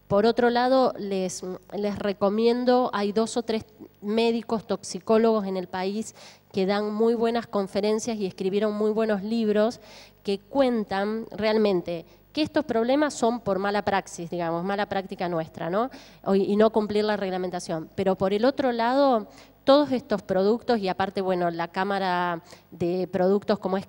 Por otro lado, les, les recomiendo, hay dos o tres médicos toxicólogos en el país que dan muy buenas conferencias y escribieron muy buenos libros que cuentan realmente que estos problemas son por mala praxis, digamos, mala práctica nuestra, ¿no? Y no cumplir la reglamentación. Pero por el otro lado, todos estos productos, y aparte, bueno, la Cámara de Productos como es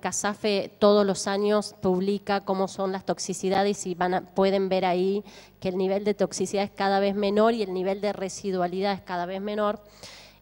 Casafe, todos los años publica cómo son las toxicidades y van pueden ver ahí que el nivel de toxicidad es cada vez menor y el nivel de residualidad es cada vez menor.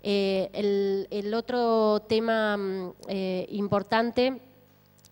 Eh, el, otro tema mm, eh, importante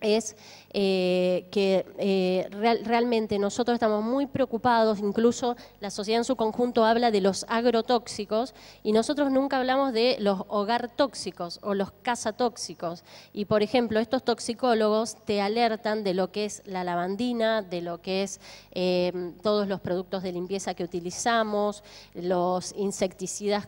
es eh, que eh, realmente nosotros estamos muy preocupados, incluso la sociedad en su conjunto habla de los agrotóxicos y nosotros nunca hablamos de los hogar tóxicos o los cazatóxicos. Y por ejemplo, estos toxicólogos te alertan de lo que es la lavandina, de lo que es eh, todos los productos de limpieza que utilizamos, los insecticidas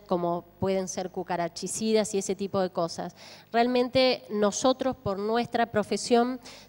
como pueden ser cucarachicidas y ese tipo de cosas. Realmente nosotros por nuestra profesión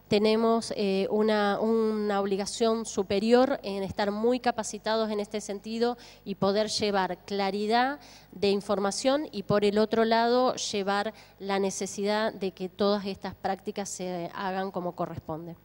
tenemos eh, una, obligación superior en estar muy capacitados en este sentido y poder llevar claridad de información y por el otro lado llevar la necesidad de que todas estas prácticas se hagan como corresponde.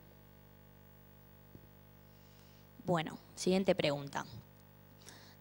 Bueno, siguiente pregunta.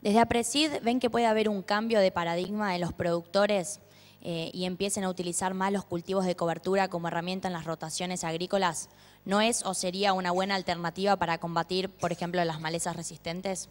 Desde APRESID, ¿ven que puede haber un cambio de paradigma en los productores eh, y empiecen a utilizar más los cultivos de cobertura como herramienta en las rotaciones agrícolas, ¿no es o sería una buena alternativa para combatir, por ejemplo, las malezas resistentes?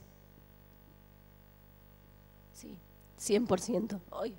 Sí, 100%. Hoy.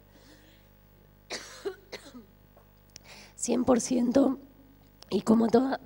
100% Y como toda...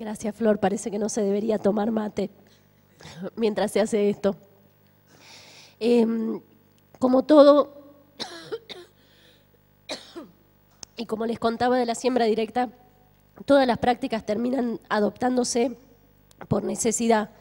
Gracias, Flor. Parece que no se debería tomar mate mientras se hace esto. Em, como todo, y como les contaba de la siembra directa, todas las prácticas terminan adoptándose por necesidad.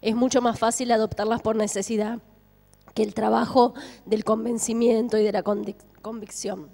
Es mucho más fácil adoptarlas por necesidad que el trabajo del convencimiento y de la convicción.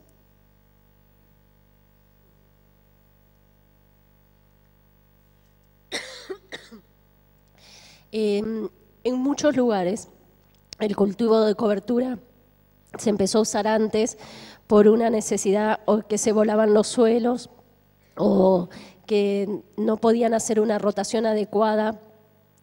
En muchos lugares el cultivo de cobertura se empezó a usar antes por una necesidad o que se volaban los suelos o que no podían hacer una rotación adecuada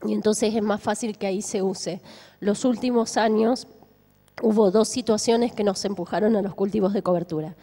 y entonces es más fácil que ahí se use. Los últimos años hubo dos situaciones que nos empujaron a los cultivos de cobertura.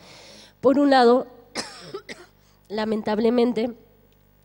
Por un lado, lamentablemente,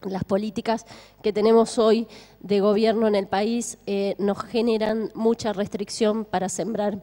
las políticas que tenemos hoy de gobierno en el país eh, nos generan mucha restricción para sembrar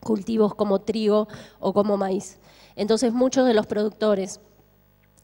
cultivos como trigo o como maíz. Entonces muchos de los productores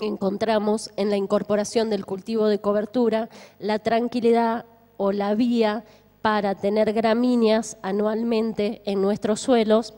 encontramos en la incorporación del cultivo de cobertura la tranquilidad o la vía para tener gramíneas anualmente en nuestros suelos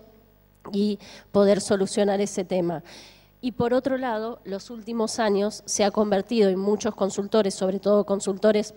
y poder solucionar ese tema. Y por otro lado, los últimos años se ha convertido en muchos consultores, sobre todo consultores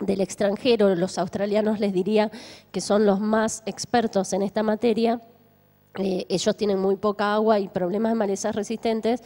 del extranjero, los australianos les diría que son los más expertos en esta materia, eh, ellos tienen muy poca agua y problemas de malezas resistentes,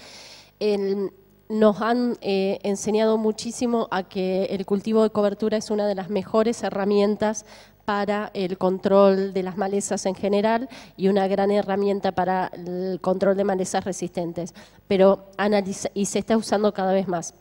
nos han eh, enseñado muchísimo a que el cultivo de cobertura es una de las mejores herramientas para el control de las malezas en general y una gran herramienta para el control de malezas resistentes. Pero analiza y se está usando cada vez más.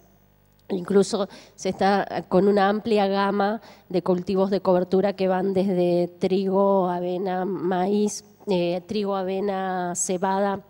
Incluso se está con una amplia gama de cultivos de cobertura que van desde trigo, avena, maíz, eh, trigo, avena, cebada,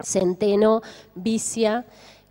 centeno, vicia,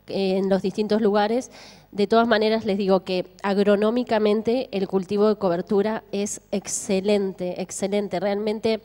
en los distintos lugares. De todas maneras, les digo que agronómicamente el cultivo de cobertura es excelente, excelente. Realmente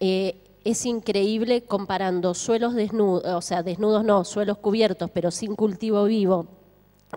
eh, es increíble comparando suelos desnudos, o sea, desnudos no, suelos cubiertos, pero sin cultivo vivo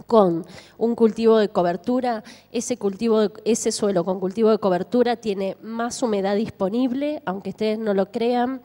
con un cultivo de cobertura, ese, cultivo ese suelo con cultivo de cobertura tiene más humedad disponible, aunque ustedes no lo crean,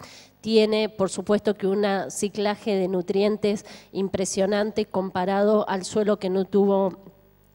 tiene, por supuesto, que un ciclaje de nutrientes impresionante comparado al suelo que no tuvo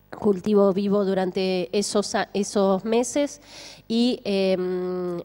cultivo vivo durante esos, esos meses. Y em,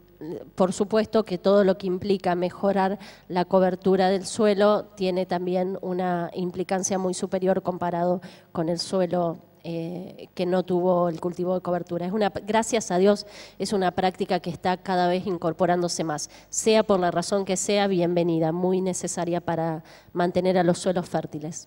por supuesto que todo lo que implica mejorar la cobertura del suelo tiene también una implicancia muy superior comparado con el suelo eh, que no tuvo el cultivo de cobertura. Es una, gracias a Dios es una práctica que está cada vez incorporándose más, sea por la razón que sea, bienvenida, muy necesaria para mantener a los suelos fértiles.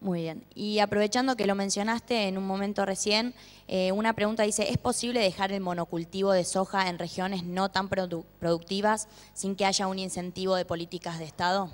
Muy bien. Y aprovechando que lo mencionaste en un momento recién, eh, una pregunta dice, ¿es posible dejar el monocultivo de soja en regiones no tan productivas sin que haya un incentivo de políticas de Estado?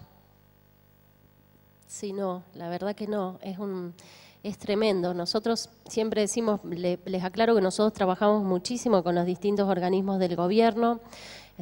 Sí, no, la verdad que no, es un es tremendo. Nosotros siempre decimos, les aclaro que nosotros trabajamos muchísimo con los distintos organismos del gobierno.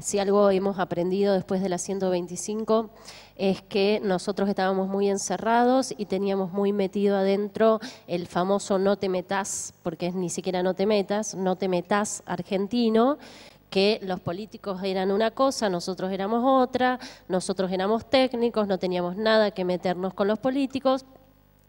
Si algo hemos aprendido después de la 125 es que nosotros estábamos muy encerrados y teníamos muy metido adentro el famoso no te metas, porque es ni siquiera no te metas, no te metas argentino, que los políticos eran una cosa, nosotros éramos otra, nosotros éramos técnicos, no teníamos nada que meternos con los políticos.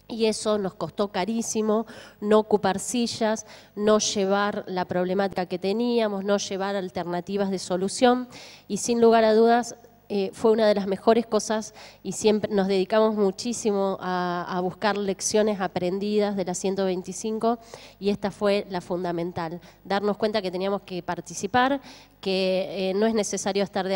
Y eso nos costó carísimo, no ocupar sillas, no llevar la problemática que teníamos, no llevar alternativas de solución. Y sin lugar a dudas, eh, fue una de las mejores cosas y siempre nos dedicamos muchísimo a, buscar lecciones aprendidas de la 125 y esta fue la fundamental, darnos cuenta que teníamos que participar, que eh, no es necesario estar de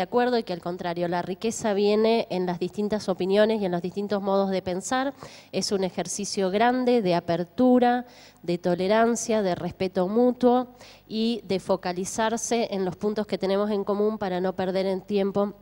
acuerdo y que al contrario, la riqueza viene en las distintas opiniones y en los distintos modos de pensar, es un ejercicio grande de apertura, de tolerancia, de respeto mutuo y de focalizarse en los puntos que tenemos en común para no perder el tiempo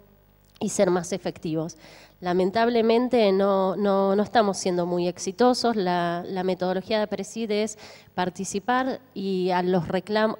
y ser más efectivos. Lamentablemente no, no, estamos siendo muy exitosos. La, metodología de Presid es participar y a, los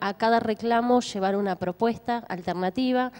a cada reclamo llevar una propuesta alternativa.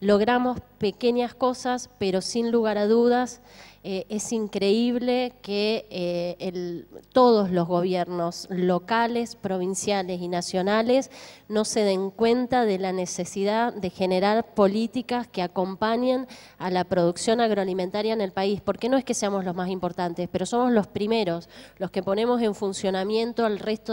Logramos pequeñas cosas, pero sin lugar a dudas eh, es increíble que eh, todos los gobiernos locales, provinciales y nacionales no se den cuenta de la necesidad de generar políticas que acompañen a la producción agroalimentaria en el país, porque no es que seamos los más importantes, pero somos los primeros, los que ponemos en funcionamiento al resto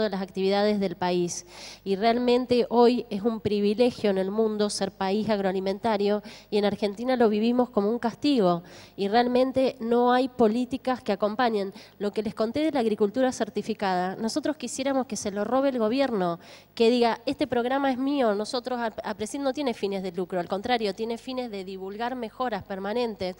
de las actividades del país. Y realmente hoy es un privilegio en el mundo ser país agroalimentario y en Argentina lo vivimos como un castigo. Y realmente no hay políticas que acompañen. Lo que les conté de la agricultura certificada, nosotros quisiéramos que se lo robe el gobierno, que diga, este programa es mío, nosotros, APRESID no tiene fines de lucro, al contrario, tiene fines de divulgar mejoras permanentes.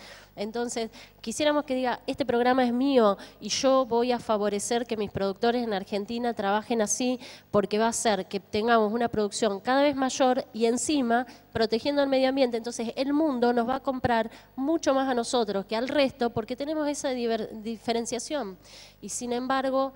Entonces, quisiéramos que diga, este programa es mío y yo voy a favorecer que mis productores en Argentina trabajen así porque va a hacer que tengamos una producción cada vez mayor y encima protegiendo el medio ambiente. Entonces, el mundo nos va a comprar mucho más a nosotros que al resto porque tenemos esa diferenciación. Y sin embargo,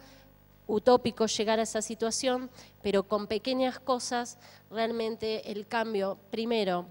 utópico llegar a esa situación, pero con pequeñas cosas, realmente el cambio, primero,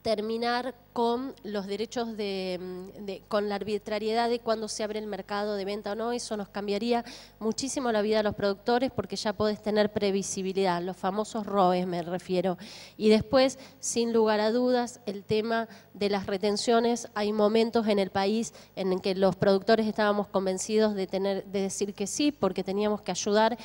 terminar con los derechos de, con la arbitrariedad de cuándo se abre el mercado de venta o no, eso nos cambiaría muchísimo la vida de los productores porque ya podés tener previsibilidad, los famosos ROEs me refiero. Y después, sin lugar a dudas, el tema de las retenciones, hay momentos en el país en que los productores estábamos convencidos de, tener, de decir que sí porque teníamos que ayudar,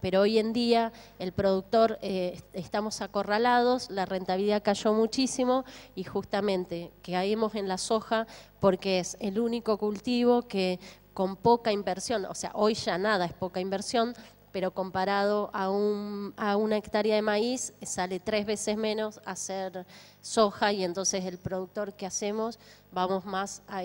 pero hoy en día el productor, eh, estamos acorralados, la rentabilidad cayó muchísimo y justamente que caímos en la soja porque es el único cultivo que con poca inversión, o sea, hoy ya nada es poca inversión, pero comparado a, un, a una hectárea de maíz sale tres veces menos hacer soja y entonces el productor que hacemos vamos más a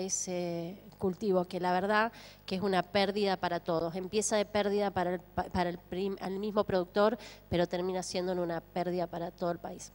ese cultivo, que la verdad que es una pérdida para todos. Empieza de pérdida para el, para el, el mismo productor, pero termina siendo una pérdida para todo el país.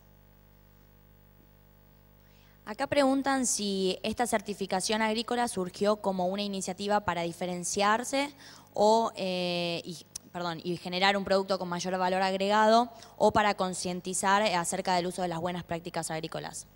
Acá preguntan si esta certificación agrícola surgió como una iniciativa para diferenciarse o, eh, y, perdón, y generar un producto con mayor valor agregado o para concientizar acerca del uso de las buenas prácticas agrícolas.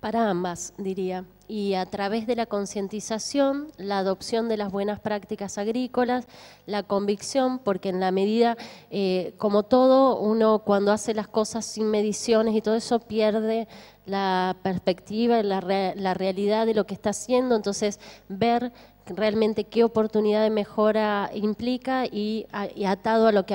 Para ambas, diría. Y a través de la concientización, la adopción de las buenas prácticas agrícolas, la convicción, porque en la medida, eh, como todo, uno cuando hace las cosas sin mediciones y todo eso pierde la perspectiva, la, la realidad de lo que está haciendo, entonces ver realmente qué oportunidad de mejora implica y, atado a lo que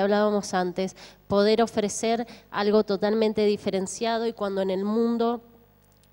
hablábamos antes, poder ofrecer algo totalmente diferenciado y cuando en el mundo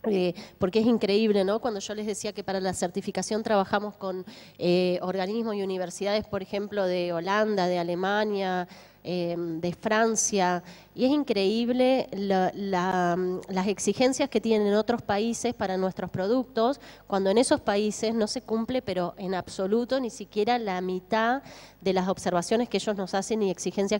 eh, porque es increíble, ¿no? Cuando yo les decía que para la certificación trabajamos con eh, organismos y universidades, por ejemplo, de Holanda, de Alemania, Em, de Francia, y es increíble las exigencias que tienen otros países para nuestros productos, cuando en esos países no se cumple, pero en absoluto, ni siquiera la mitad de las observaciones que ellos nos hacen y exigencias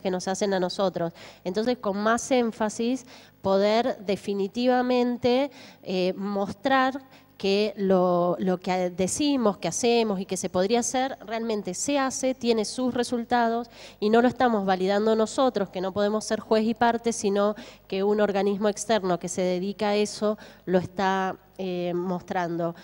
que nos hacen a nosotros. Entonces, con más énfasis, poder definitivamente eh, mostrar que lo, que decimos, que hacemos y que se podría hacer, realmente se hace, tiene sus resultados y no lo estamos validando nosotros, que no podemos ser juez y parte, sino que un organismo externo que se dedica a eso lo está eh, mostrando.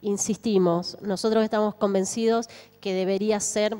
Insistimos, nosotros estamos convencidos que debería ser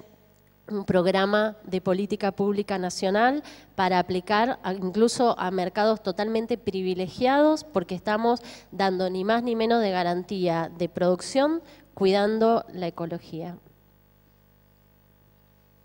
un programa de política pública nacional para aplicar incluso a mercados totalmente privilegiados porque estamos dando ni más ni menos de garantía de producción cuidando la ecología.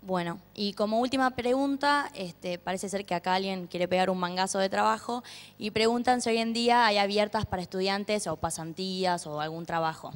Bueno, y como última pregunta, este, parece ser que acá alguien quiere pegar un mangazo de trabajo y preguntan si hoy en día hay abiertas para estudiantes o pasantías o algún trabajo.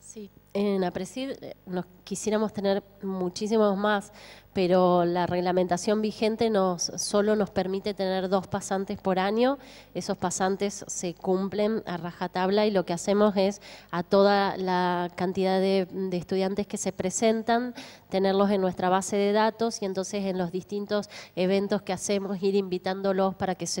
Sí, en APRESID eh, nos quisiéramos tener muchísimos más, pero la reglamentación vigente nos, solo nos permite tener dos pasantes por año. Esos pasantes se cumplen a rajatabla y lo que hacemos es a toda la cantidad de, estudiantes que se presentan, tenerlos en nuestra base de datos y entonces en los distintos eventos que hacemos ir invitándolos para que se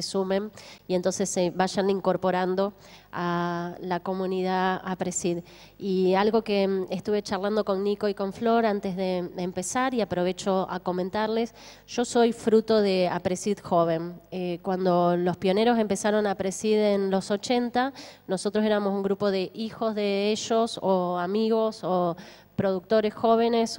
sumen y entonces se vayan incorporando a la comunidad APRESID. Y algo que mm, estuve charlando con Nico y con Flor antes de empezar y aprovecho a comentarles, yo soy fruto de APRESID joven. Eh, cuando los pioneros empezaron a APRESID en los 80, nosotros éramos un grupo de hijos de ellos o amigos o productores jóvenes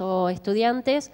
o estudiantes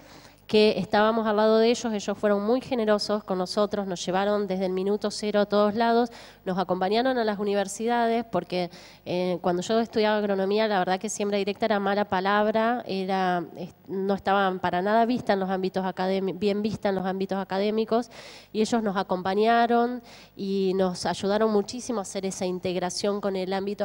que estábamos al lado de ellos, ellos fueron muy generosos con nosotros, nos llevaron desde el minuto cero a todos lados, nos acompañaron a las universidades, porque eh, cuando yo estudiaba agronomía, la verdad que siembra directa era mala palabra, era, no estaban para nada vista en los ámbitos académicos, bien vista en los ámbitos académicos, y ellos nos acompañaron y nos ayudaron muchísimo a hacer esa integración con el ámbito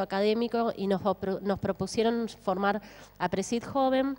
académico y nos, nos propusieron formar a Presid Joven,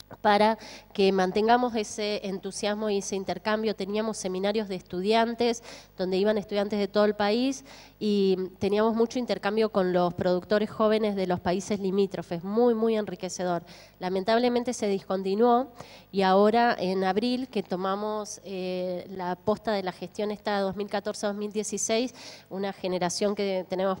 para que mantengamos ese entusiasmo y ese intercambio. Teníamos seminarios de estudiantes, donde iban estudiantes de todo el país y teníamos mucho intercambio con los productores jóvenes de los países limítrofes, muy, muy enriquecedor. Lamentablemente se discontinuó y ahora en abril, que tomamos eh, la posta de la gestión esta 2014-2016, una generación que tenemos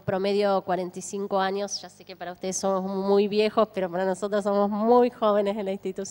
promedio 45 años, ya sé que para ustedes somos muy viejos, pero para nosotros somos muy jóvenes en la institución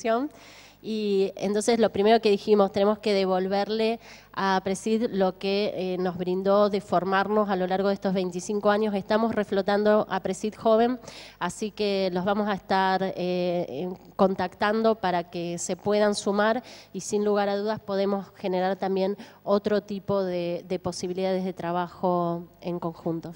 y entonces lo primero que dijimos, tenemos que devolverle a Presid lo que eh, nos brindó de formarnos a lo largo de estos 25 años. Estamos reflotando a Presid joven, así que los vamos a estar eh, contactando para que se puedan sumar y sin lugar a dudas podemos generar también otro tipo de posibilidades de trabajo en conjunto.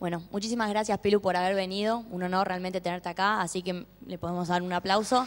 Bueno, muchísimas gracias Pilu por haber venido, un honor realmente tenerte acá, así que le podemos dar un aplauso.